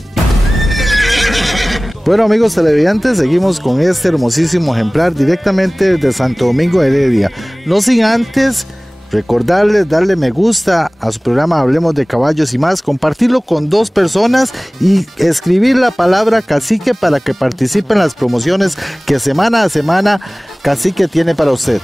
Bueno amigos televidentes, seguimos con este hermosísimo ejemplar directamente de Santo Domingo de Heredia. No sin antes recordarles, darle me gusta a su programa Hablemos de Caballos y más, compartirlo con dos personas y escribir la palabra cacique para que participe en las promociones que semana a semana cacique tiene para usted.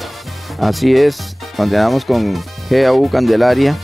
Así es, continuamos con GAU Candelaria,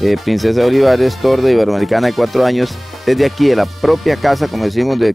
eh, Princesa Olivares, Torda Iberoamericana de cuatro años, desde aquí, de la propia casa, como decimos, de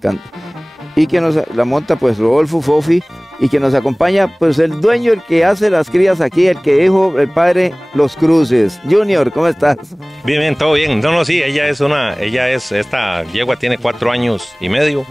y que nos la monta pues Rodolfo Fofi y que nos acompaña pues el dueño, el que hace las crías aquí, el que dijo el padre Los Cruces. Junior, ¿cómo estás? Bien, bien, todo bien. No, no, sí, ella es una, ella es, esta yegua tiene cuatro años y medio.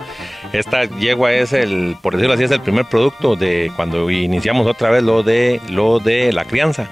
Esta yegua es el, por decirlo así, es el primer producto de cuando iniciamos otra vez lo de, lo de la crianza.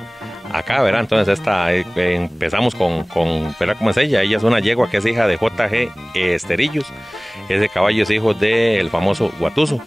Acá, ¿verdad? Entonces esta, eh, empezamos con, con, ¿verdad cómo es ella? Ella es una yegua que es hija de JG Esterillos. Ese caballo es hijo del famoso Guatuso.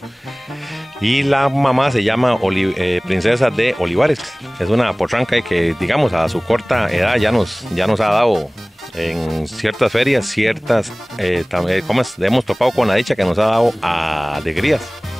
Y la mamá se llama Oli- eh, Princesa de Olivares. Es una potranca que, digamos, a su corta edad ya nos, ya nos ha dado en ciertas ferias, ciertas, eh, eh, ¿cómo es? Hemos topado con la dicha que nos ha dado alegrías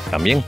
también.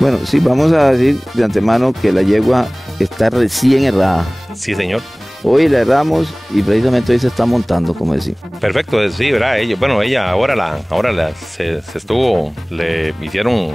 Bueno, sí, vamos a decir de antemano que la yegua está recién errada. Sí, señor. Hoy la erramos y precisamente hoy se está montando, como decimos. Perfecto, sí, ¿verdad? Ella, bueno, ella ahora la, ahora la, se, se estuvo, le hicieron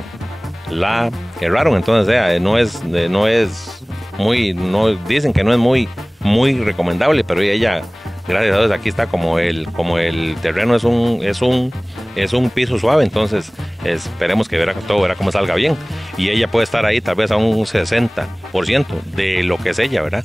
la erraron, entonces eh, no es, eh, no es muy, no dicen que no es muy, muy recomendable, pero ella, gracias a Dios, aquí está como el, como el terreno es un, es un, es un piso suave, entonces esperemos que verá todo verá cómo salga bien. Y ella puede estar ahí tal vez a un 60% de lo que es ella, ¿verdad?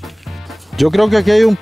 Yo creo que aquí hay un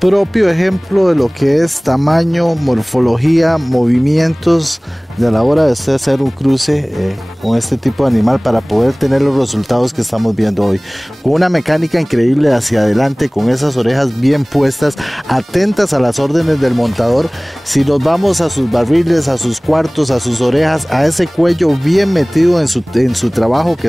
propio ejemplo de lo que es tamaño, morfología, movimientos de la hora de hacer un cruce eh, con este tipo de animal para poder tener los resultados que estamos viendo hoy. Con una mecánica increíble hacia adelante, con esas orejas bien puestas, atentas a las órdenes del montador. Si nos vamos a sus barriles, a sus cuartos, a sus orejas, a ese cuello bien metido en su, en su trabajo que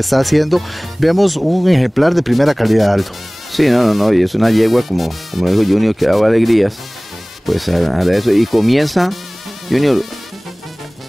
está haciendo, vemos un ejemplar de primera calidad alto. Sí, no, no, no, y es una yegua, como, como dijo Junior, que daba alegrías, pues a, a eso. Y comienza, Junior,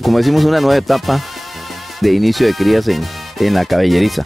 como decimos, una nueva etapa de inicio de crías en, en la cabelleriza.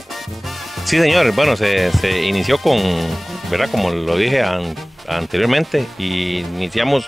Sí, señor. Bueno, se, se inició con, ¿verdad? Como lo dije an- anteriormente, y iniciamos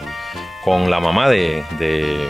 con la mamá de, de,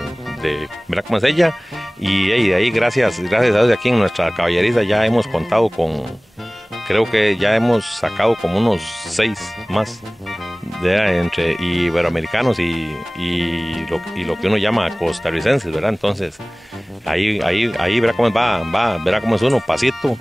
¿verdad? ¿Cómo es ella? Y, y de ahí, gracias, gracias a Dios, aquí en nuestra caballeriza ya hemos contado con, creo que ya hemos sacado como unos seis más de, entre iberoamericanos y, y, lo, y lo que uno llama costarricenses, ¿verdad? Entonces, ahí, ahí, ahí verá cómo va, va, verá cómo es uno, pasito,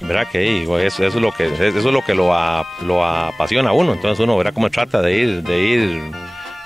verá que eso, eso es lo que eso es lo que lo, lo apasiona a uno entonces uno verá cómo trata de ir de ir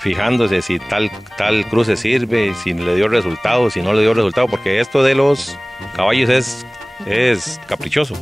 fijándose si tal tal cruce sirve si le dio resultado si no le dio resultado porque esto de los caballos es es caprichoso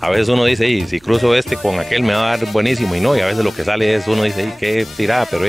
a veces uno dice "Ey, si cruzo este con aquel me va a dar buenísimo y no y a veces lo que sale es uno dice "Ey, qué tirada pero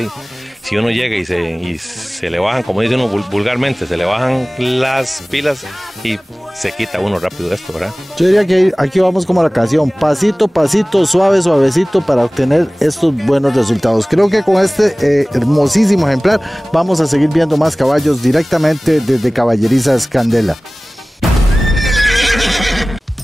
si uno llega y se, y le bajan, como dice uno vul- vulgarmente, se le bajan las pilas y se quita uno rápido de esto, ¿verdad? Yo diría que aquí vamos como la canción, pasito, pasito, suave, suavecito para obtener estos buenos resultados. Creo que con este eh, hermosísimo ejemplar vamos a seguir viendo más caballos directamente desde Caballerizas Candela.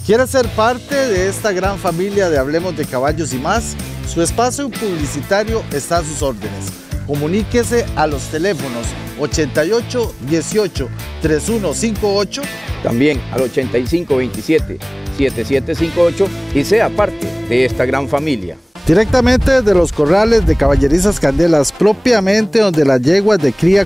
¿Quiere ser parte de esta gran familia de Hablemos de Caballos y más? Su espacio publicitario está a sus órdenes. Comuníquese a los teléfonos 88 18 3158 También al 8527 7758 y sea parte de esta gran familia. Directamente de los corrales de Caballerizas Candelas, propiamente donde las yeguas de cría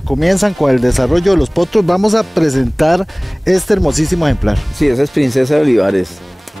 comienzan con el desarrollo de los potros, vamos a presentar este hermosísimo ejemplar. Sí, esa es Princesa de Olivares.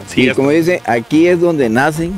Sí, y como dice, aquí es donde nacen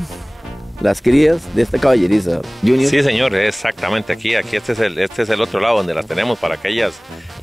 las crías de esta caballeriza. Junior. Sí, señor, exactamente. Aquí, aquí este es el, este es el otro lado donde las tenemos para que ellas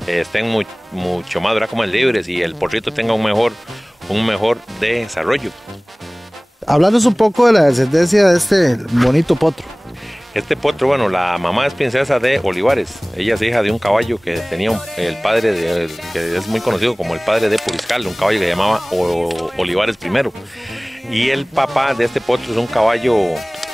eh, estén mu- mucho más, ¿verdad? Como el libres y el porrito tenga un mejor, un mejor desarrollo. Hablarnos un poco de la descendencia de este bonito potro. Este potro, bueno, la mamá es princesa de Olivares. Ella es hija de un caballo que tenía el padre, que es muy conocido como el padre de Puriscal, un caballo que llamaba Olivares I. Y el papá de este potro es un caballo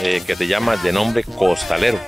eh, que se llama de nombre Costalero.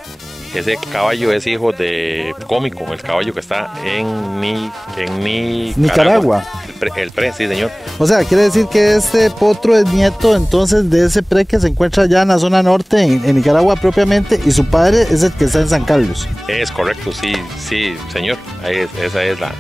Ese caballo es hijo de Cómico, el caballo que está en, Ni, en Nicaragua. Nicaragua. El pre, el pre, sí, señor. O sea, quiere decir que este potro es nieto entonces de ese pre que se encuentra allá en la zona norte, en, en Nicaragua propiamente, y su padre es el que está en San Carlos. Es correcto, sí, sí, señor. Ahí es- esa es la,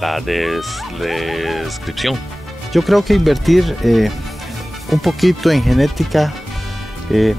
la des- descripción. Yo creo que invertir eh, un poquito en genética eh,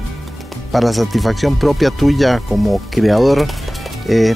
para satisfacción propia tuya como creador eh,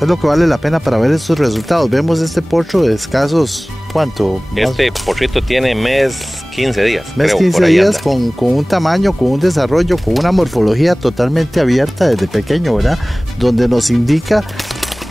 es lo que vale la pena para ver esos resultados. Vemos este potro de escasos, ¿cuánto? Este porrito tiene mes 15 días. mes creo, 15 por ahí días con, con un tamaño, con un desarrollo, con una morfología totalmente abierta desde pequeño, ¿verdad? Donde nos indica,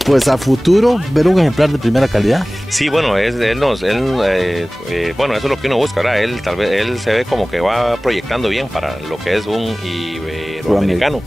pues a futuro, ver un ejemplar de primera calidad. Sí, bueno, es, él nos, él, eh, eh, bueno, eso es lo que uno busca, ¿verdad? Él tal vez, él se ve como que va proyectando bien para lo que es un iberoamericano.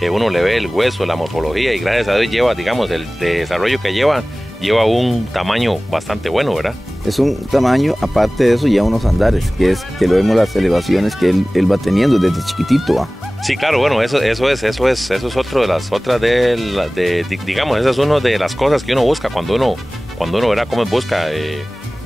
Eh, uno le ve el hueso, la morfología y gracias a Dios lleva, digamos, el desarrollo que lleva, lleva un tamaño bastante bueno, ¿verdad? Es un tamaño, aparte de eso, ya unos andares, que es que lo vemos las elevaciones que él, él va teniendo desde chiquitito. ¿va? Sí, claro, bueno, eso, eso es, eso es, eso es otro de las otras de, la- de- di- digamos, esa es una de las cosas que uno busca cuando uno, cuando uno verá cómo busca eh,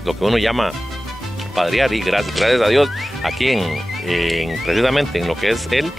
lo que uno llama padrear y gracias, gracias a Dios aquí en, en- precisamente en lo que es él,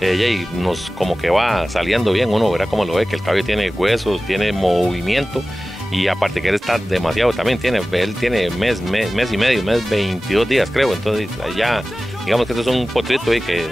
eh, ya y nos como que va saliendo bien, uno verá cómo lo ve, que el cabello tiene huesos, tiene movimiento y aparte que él está demasiado también tiene, él tiene mes, mes, mes y medio, mes 22 días creo, entonces ya digamos que esto es un potrito ahí que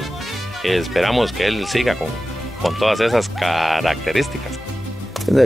esperamos que él siga con, con todas esas características.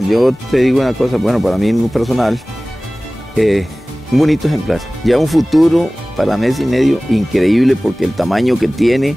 Yo te digo una cosa, bueno, para mí en lo personal, eh, un bonito ejemplar. Ya un futuro para mes y medio increíble porque el tamaño que tiene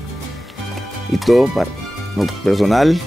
y todo para lo personal,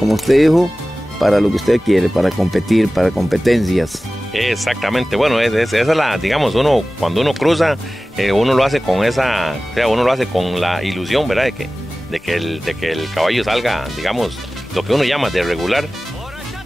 como usted dijo, para lo que usted quiere, para competir, para competencias. Exactamente, bueno, es, es- esa es la, digamos, uno cuando uno cruza, eh, uno lo hace con esa, o sea, uno lo hace con la ilusión, ¿verdad? De que, de que, el, de que el caballo salga, digamos, lo que uno llama de regular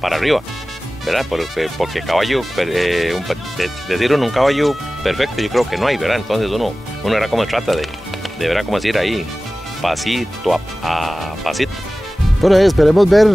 para arriba, ¿verdad? Porque, porque caballo, eh, un, de- decir uno un caballo perfecto, yo creo que no hay, ¿verdad? Entonces uno, uno verá cómo trata de, de verá cómo decir ahí, pasito a, a pasito. Bueno, eh, esperemos ver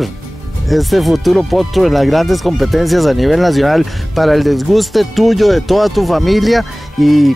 este futuro potro en las grandes competencias a nivel nacional para el desguste tuyo, de toda tu familia y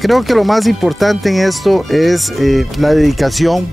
creo que lo más importante en esto es eh, la dedicación.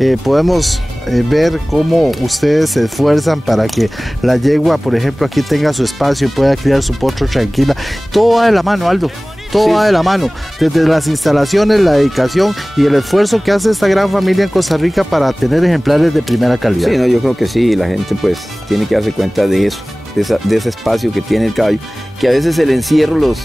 Eh, podemos eh, ver cómo ustedes se esfuerzan para que la yegua, por ejemplo, aquí tenga su espacio y pueda criar su potro tranquila. Todo va de la mano, Aldo. Todo Sí. va de la mano. Desde las instalaciones, la dedicación y el esfuerzo que hace esta gran familia en Costa Rica para tener ejemplares de primera calidad. Sí, no, yo creo que sí, la gente pues tiene que darse cuenta de eso, de, esa- de ese espacio que tiene el caballo, que a veces el encierro los,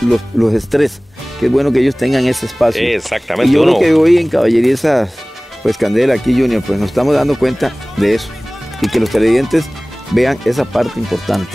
los, los estresa, que es bueno que ellos tengan ese espacio. Exactamente. Y yo uno- creo que hoy en Caballerizas, pues Candela aquí Junior, pues nos estamos dando cuenta de eso y que los televidentes vean esa parte importante.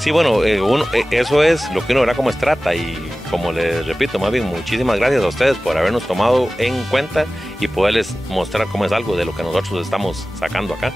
Sí, bueno, eh, uno, eh, eso es lo que uno verá como estrata y como les repito, más bien muchísimas gracias a ustedes por habernos tomado en cuenta y poderles mostrar cómo es algo de lo que nosotros estamos sacando acá.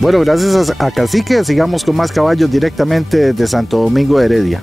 Bueno, gracias a, Cacique, sigamos con más caballos directamente de Santo Domingo de Heredia.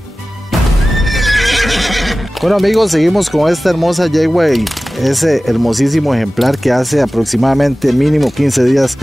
Bueno amigos, seguimos con esta hermosa yegua y ese hermosísimo ejemplar que hace aproximadamente mínimo 15 días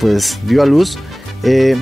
pues dio a luz. Eh,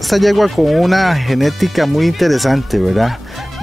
esta yegua con una genética muy interesante, ¿verdad?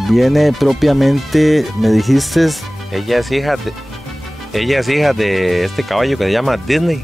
Viene propiamente, me dijiste, Ella es hija de, ella es hija de este caballo que se llama Disney,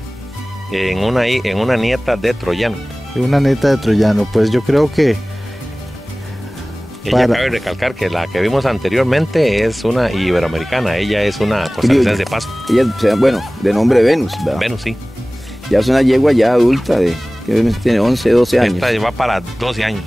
en una, en una nieta de Troyano. una neta de Troyano. Pues yo creo que Ella Para- cabe recalcar que la que vimos anteriormente es una iberoamericana, ella es una costarricense de paso. Ella, bueno, de nombre Venus, ¿verdad? Venus, sí. Ya es una yegua ya adulta, de, que tiene 11, 12 años. Esta va para 12 años.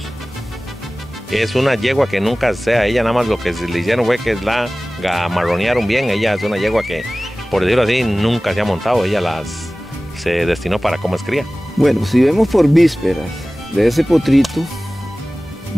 Es una yegua que nunca sea ella, nada más lo que le hicieron fue que la gamarronearon bien. Ella es una yegua que, por decirlo así, nunca se ha montado. Ella las se destinó para como es cría. Bueno, si vemos por vísperas de ese potrito,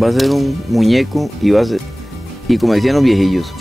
va a ser un muñeco y va a ser, y como decían los viejillos,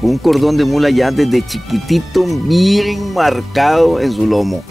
con un cordón de mula ya desde chiquitito, bien marcado en su lomo.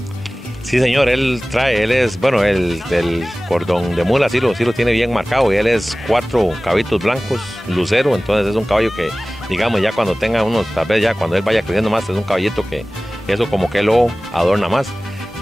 Sí, señor, él trae, él es, bueno, el, el cordón de mula sí lo, sí lo tiene bien marcado y él es cuatro cabitos blancos, lucero, entonces es un caballo que, digamos, ya cuando tenga unos, tal vez ya cuando él vaya creciendo más, es un caballito que eso como que lo adorna más.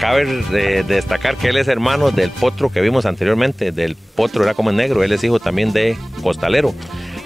Cabe destacar que él es hermano del potro que vimos anteriormente, del potro era como el negro, él es hijo también de costalero.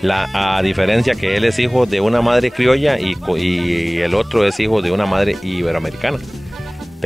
La, a diferencia que él es hijo de una madre criolla y, y el otro es hijo de una madre iberoamericana.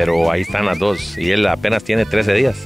Pero ahí están las dos y él apenas tiene 13 días.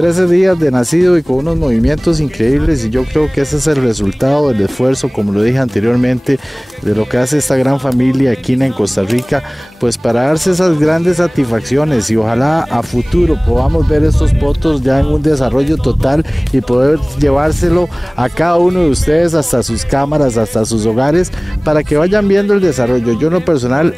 13 días de nacido y con unos movimientos increíbles y yo creo que ese es el resultado del esfuerzo, como lo dije anteriormente, de lo que hace esta gran familia aquí en Costa Rica, pues para darse esas grandes satisfacciones y ojalá a futuro podamos ver estos potros ya en un desarrollo total y poder llevárselo a cada uno de ustedes hasta sus cámaras, hasta sus hogares, para que vayan viendo el desarrollo. Yo en lo personal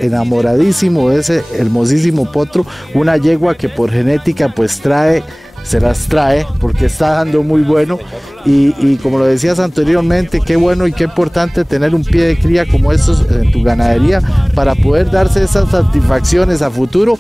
enamoradísimo de ese hermosísimo potro, una yegua que por genética pues trae se las trae porque está dando muy bueno y, y como lo decías anteriormente, qué bueno y qué importante tener un pie de cría como estos en tu ganadería para poder darse esas satisfacciones a futuro.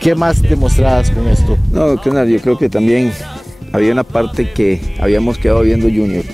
¿Qué más demostradas con esto? No, Kenneth, yo creo que también había una parte que habíamos quedado viendo Junior,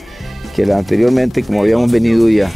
que la- anteriormente, como habíamos venido ya,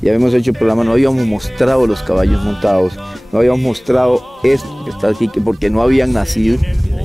ya habíamos hecho el programa, no habíamos mostrado los caballos montados, no habíamos mostrado esto que está aquí, que porque no habían nacido,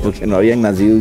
porque no habían nacido,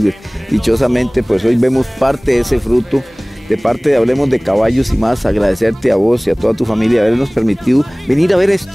dichosamente, pues hoy vemos parte de ese fruto, de parte de Hablemos de Caballos y más, agradecerte a vos y a toda tu familia habernos permitido venir a ver esto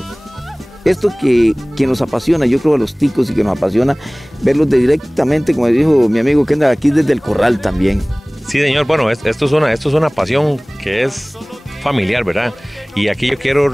esto que, que nos apasiona, yo creo a los ticos y que nos apasiona verlos directamente, como dijo mi amigo Kendall, aquí desde el corral también. Sí, señor, bueno, es- esto es una, esto es una pasión que es familiar, ¿verdad? Y aquí yo quiero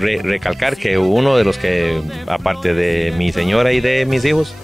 re- re- recalcar que uno de los que, aparte de mi señora y de mis hijos,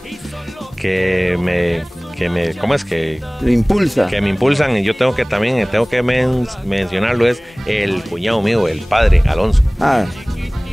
que me, que me, ¿cómo es que? Lo impulsa. Que me impulsan y yo tengo que también, tengo que men- mencionarlo, es el cuñado mío, el padre Alonso. Ah,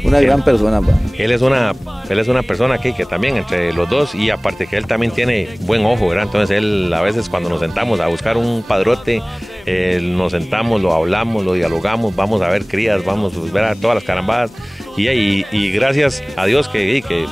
una gran persona. pa. Él es una, él es una persona aquí que también entre los dos y aparte que él también tiene buen ojo, ¿verdad? Entonces él a veces cuando nos sentamos a buscar un padrote, eh, nos sentamos, lo hablamos, lo dialogamos, vamos a ver crías, vamos a ver a todas las carambadas y, y, y gracias a Dios que, que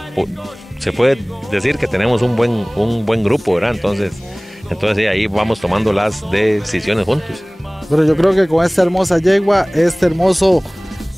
se puede decir que tenemos un buen, un buen grupo, ¿verdad? Entonces, entonces sí, ahí vamos tomando las decisiones juntos. Pero yo creo que con esta hermosa yegua, este hermoso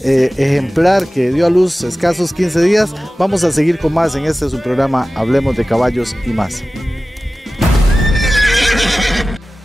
eh, ejemplar que dio a luz escasos 15 días, vamos a seguir con más en este su programa Hablemos de Caballos y más.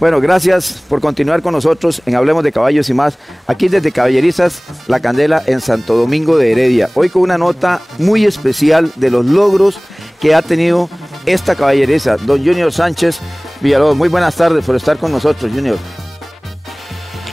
Bueno, gracias por continuar con nosotros en Hablemos de Caballos y más, aquí desde Caballerizas La Candela en Santo Domingo de Heredia. Hoy con una nota muy especial de los logros que ha tenido esta caballeriza, don Junior Sánchez Villalobos. Muy buenas tardes por estar con nosotros, Junior.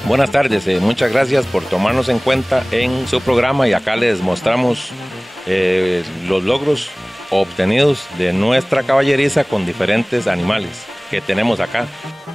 Buenas tardes, eh, muchas gracias por tomarnos en cuenta en su programa y acá les mostramos eh, los logros obtenidos de nuestra caballeriza con diferentes animales que tenemos acá.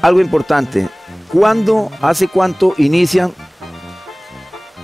Algo importante, ¿cuándo, hace cuánto inician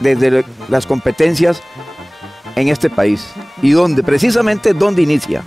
desde las competencias en este país? ¿Y dónde? Precisamente, ¿dónde inicia?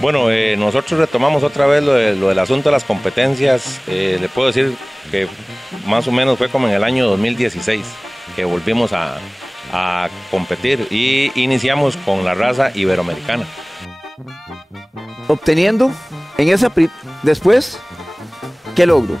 Bueno, eh, nosotros retomamos otra vez lo, del asunto de las competencias. Eh, le puedo decir que más o menos fue como en el año 2016 que volvimos a, a competir y iniciamos con la raza iberoamericana. Obteniendo en esa después, ¿qué logro?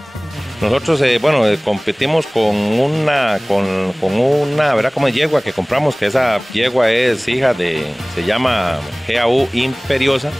Nosotros, eh, bueno, competimos con una, con, una, ¿verdad? Como yegua que compramos, que esa yegua es hija de, se llama GAU Imperiosa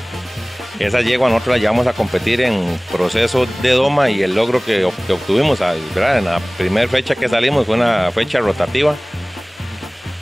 esa yegua nosotros la llevamos a competir en proceso de doma y el logro que, obtuvimos en la primera fecha que salimos fue una fecha rotativa.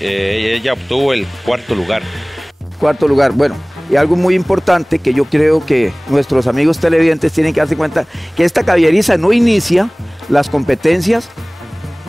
Eh, ella obtuvo el cuarto lugar. Cuarto lugar, bueno, y algo muy importante que yo creo que nuestros amigos televidentes tienen que darse cuenta, que esta caballeriza no inicia las competencias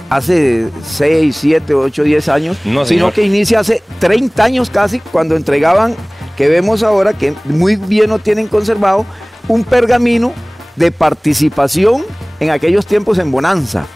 hace 6, 7, 8, 10 años, sino que inicia hace 30 años casi, cuando entregaban que vemos ahora que muy bien lo tienen conservado, un pergamino de participación en aquellos tiempos en Bonanza.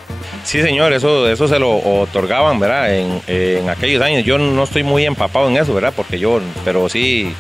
Sí, señor, eso, eso se lo otorgaban, ¿verdad? En, aquellos años. Yo no estoy muy empapado en eso, ¿verdad? Porque yo, pero sí,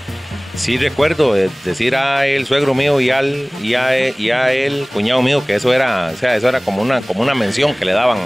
sí recuerdo decir a el suegro mío y al y a, el cuñado mío que eso era, o sea, eso era como una, como una mención que le daban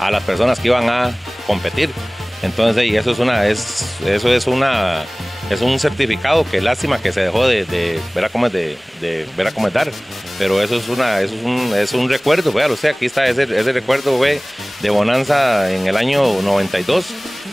a las personas que iban a competir. Entonces, y eso es una, es, eso es una es un certificado que lástima que se dejó de, ver a cómo de, de ver a cómo dar. Pero eso es una, es un, es un recuerdo, véalo usted, aquí está ese, ese recuerdo de Bonanza en el año 92.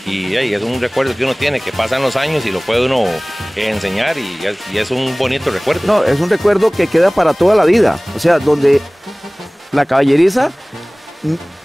Y, es un recuerdo que uno tiene, que pasan los años y lo puede uno enseñar y es, y es un bonito recuerdo. No, es un recuerdo que queda para toda la vida. O sea, donde la caballeriza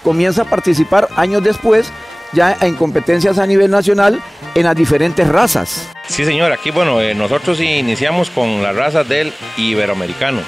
comienza a participar años después ya en competencias a nivel nacional en las diferentes razas. Sí, señor, aquí bueno, eh, nosotros iniciamos con la raza del iberoamericano.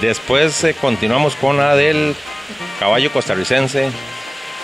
Después eh, continuamos con la del caballo costarricense,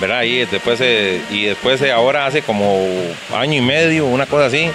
¿verdad? Y después, eh, y después ahora hace como año y medio, una cosa así,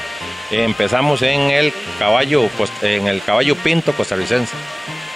empezamos en el caballo, en el caballo pinto costarricense.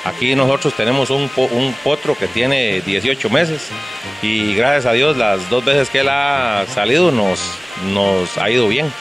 Aquí nosotros tenemos un, un, potro que tiene 18 meses y gracias a Dios las dos veces que él ha salido nos, nos ha ido bien.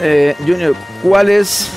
Eh, junior, ¿cuáles,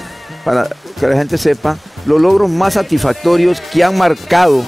para que la gente sepa, los logros más satisfactorios que han marcado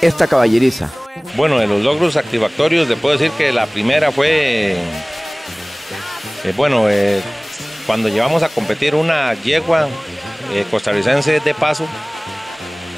esta caballeriza? Bueno, de los logros satisfactorios, le puedo decir que la primera fue, eh, bueno, eh, cuando llevamos a competir una yegua costarricense de paso,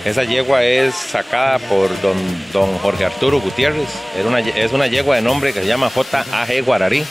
esa yegua es sacada por don, don Jorge Arturo Gutiérrez. una, es una yegua de nombre que se llama J.A.G. Guararí.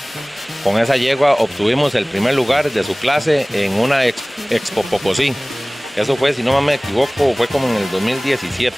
Con esa yegua obtuvimos el primer lugar de su clase en una Expo Pocosí. Eso fue, si no me equivoco, fue como en el 2017.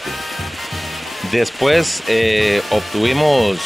Después eh, obtuvimos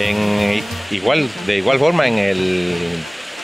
en igual, de igual forma en el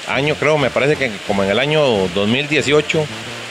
año, creo, me parece que como en el año 2018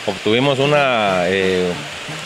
obtuvimos una, eh,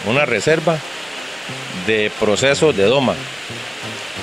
una reserva de proceso de doma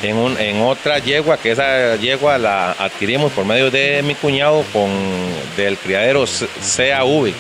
en, otra yegua, que esa yegua la adquirimos por medio de mi cuñado con del criadero CAV.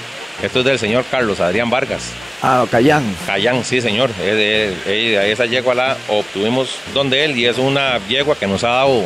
Esto es del señor Carlos Adrián Vargas. Ah, Cayán. Cayán, sí, señor. esa yegua la obtuvimos donde él y es una yegua que nos ha dado,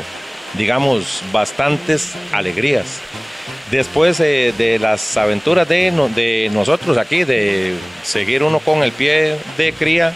digamos, bastantes alegrías. Después eh, de las aventuras de, nosotros aquí, de seguir uno con el pie de cría,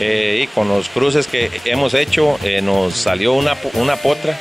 eh, y con los cruces que hemos hecho eh, nos salió una, una potra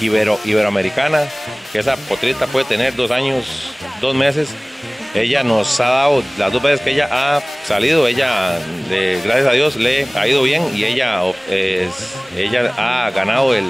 ibero, iberoamericana, que esa potrita puede tener dos años, dos meses. Ella nos ha dado, las dos veces que ella ha salido, ella, gracias a Dios, le ha ido bien y ella, ella ha ganado el,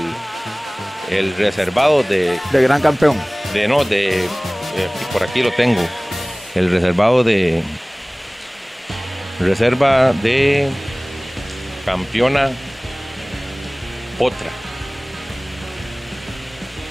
el reservado de... De gran campeón. De no, de... Eh, por aquí lo tengo. El reservado de reserva de campeona Potra.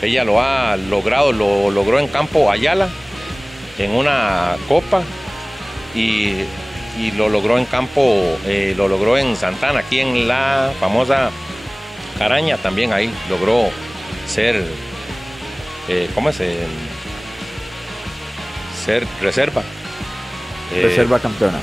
Ella lo ha logrado, lo logró en campo Ayala, en una copa, y, y lo logró en campo, eh, lo logró en Santana, aquí en la famosa Caraña también ahí logró ser, eh, ¿cómo es? Eh, ser reserva. Eh, Reserva campeona.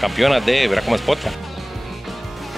campeona de es Potra.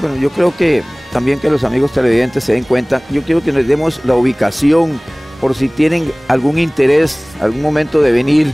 Bueno, yo creo que también que los amigos televidentes se den cuenta, yo quiero que nos demos la ubicación por si tienen algún interés, algún momento de venir,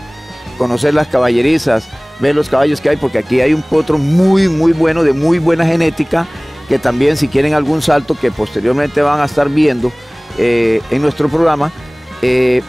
conocer las caballerizas, ver los caballos que hay, porque aquí hay un potro muy, muy bueno, de muy buena genética, que también si quieren algún salto que posteriormente van a estar viendo eh, en nuestro programa, eh,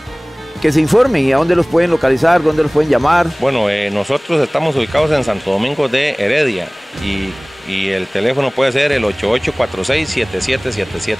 que se informen y a dónde los pueden localizar, dónde los pueden llamar. Bueno, eh, nosotros estamos ubicados en Santo Domingo de Heredia y, y el teléfono puede ser el 8846-7777.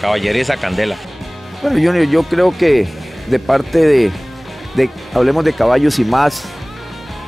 Caballeriza Candela. Bueno, Junior, yo creo que de parte de, hablemos de caballos y más,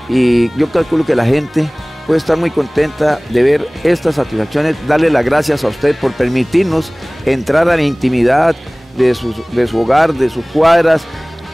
y yo calculo que la gente puede estar muy contenta de ver estas satisfacciones, darle las gracias a usted por permitirnos entrar a la intimidad de, de su hogar, de sus cuadras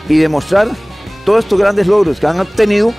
y demostrar todos estos grandes logros que han obtenido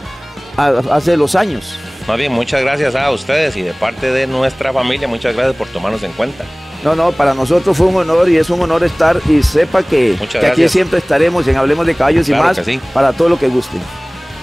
hace los años. Más bien, muchas gracias a ustedes y de parte de nuestra familia, muchas gracias por tomarnos en cuenta. No, no, para nosotros fue un honor y es un honor estar y sepa que, que aquí siempre estaremos en Hablemos de Caballos Claro y más sí. para todo lo que guste.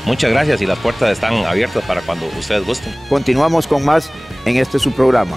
Muchas gracias y las puertas están abiertas para cuando ustedes gusten. Continuamos con más en este su programa.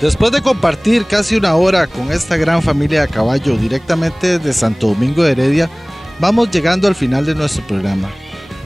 Después de compartir casi una hora con esta gran familia de caballo directamente de Santo Domingo de Heredia, vamos llegando al final de nuestro programa,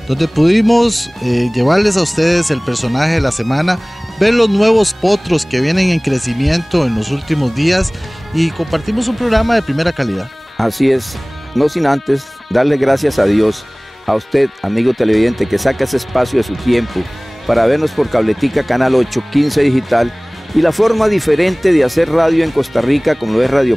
donde pudimos eh, llevarles a ustedes el personaje de la semana, ver los nuevos potros que vienen en crecimiento en los últimos días y compartimos un programa de primera calidad. Así es, no sin antes darle gracias a Dios, a usted, amigo televidente, que saca ese espacio de su tiempo para vernos por Cabletica Canal 8, 15 Digital y la forma diferente de hacer radio en Costa Rica, como lo es Radio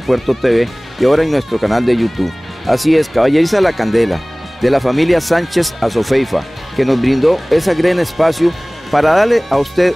Puerto TV y ahora en nuestro canal de YouTube. Así es, Caballeriza La Candela, de la familia Sánchez Azofeifa, que nos brindó ese gran espacio para darle a usted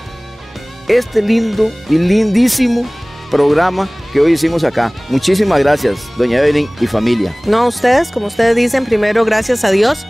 este lindo y lindísimo programa que hoy hicimos acá. Muchísimas gracias, doña Evelyn y familia. No ustedes, como ustedes dicen, primero gracias a Dios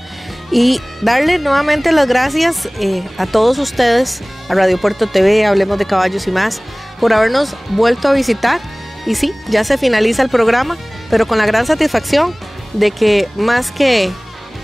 y darle nuevamente las gracias eh, a todos ustedes, a Radio Puerto TV, Hablemos de Caballos y más, por habernos vuelto a visitar. Y sí, ya se finaliza el programa, pero con la gran satisfacción de que más que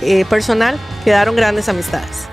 eh, personal quedaron grandes amistades.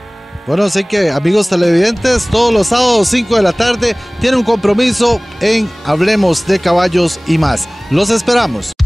Bueno, sé que amigos televidentes, todos los sábados 5 de la tarde tienen un compromiso en Hablemos de Caballos y más. Los esperamos.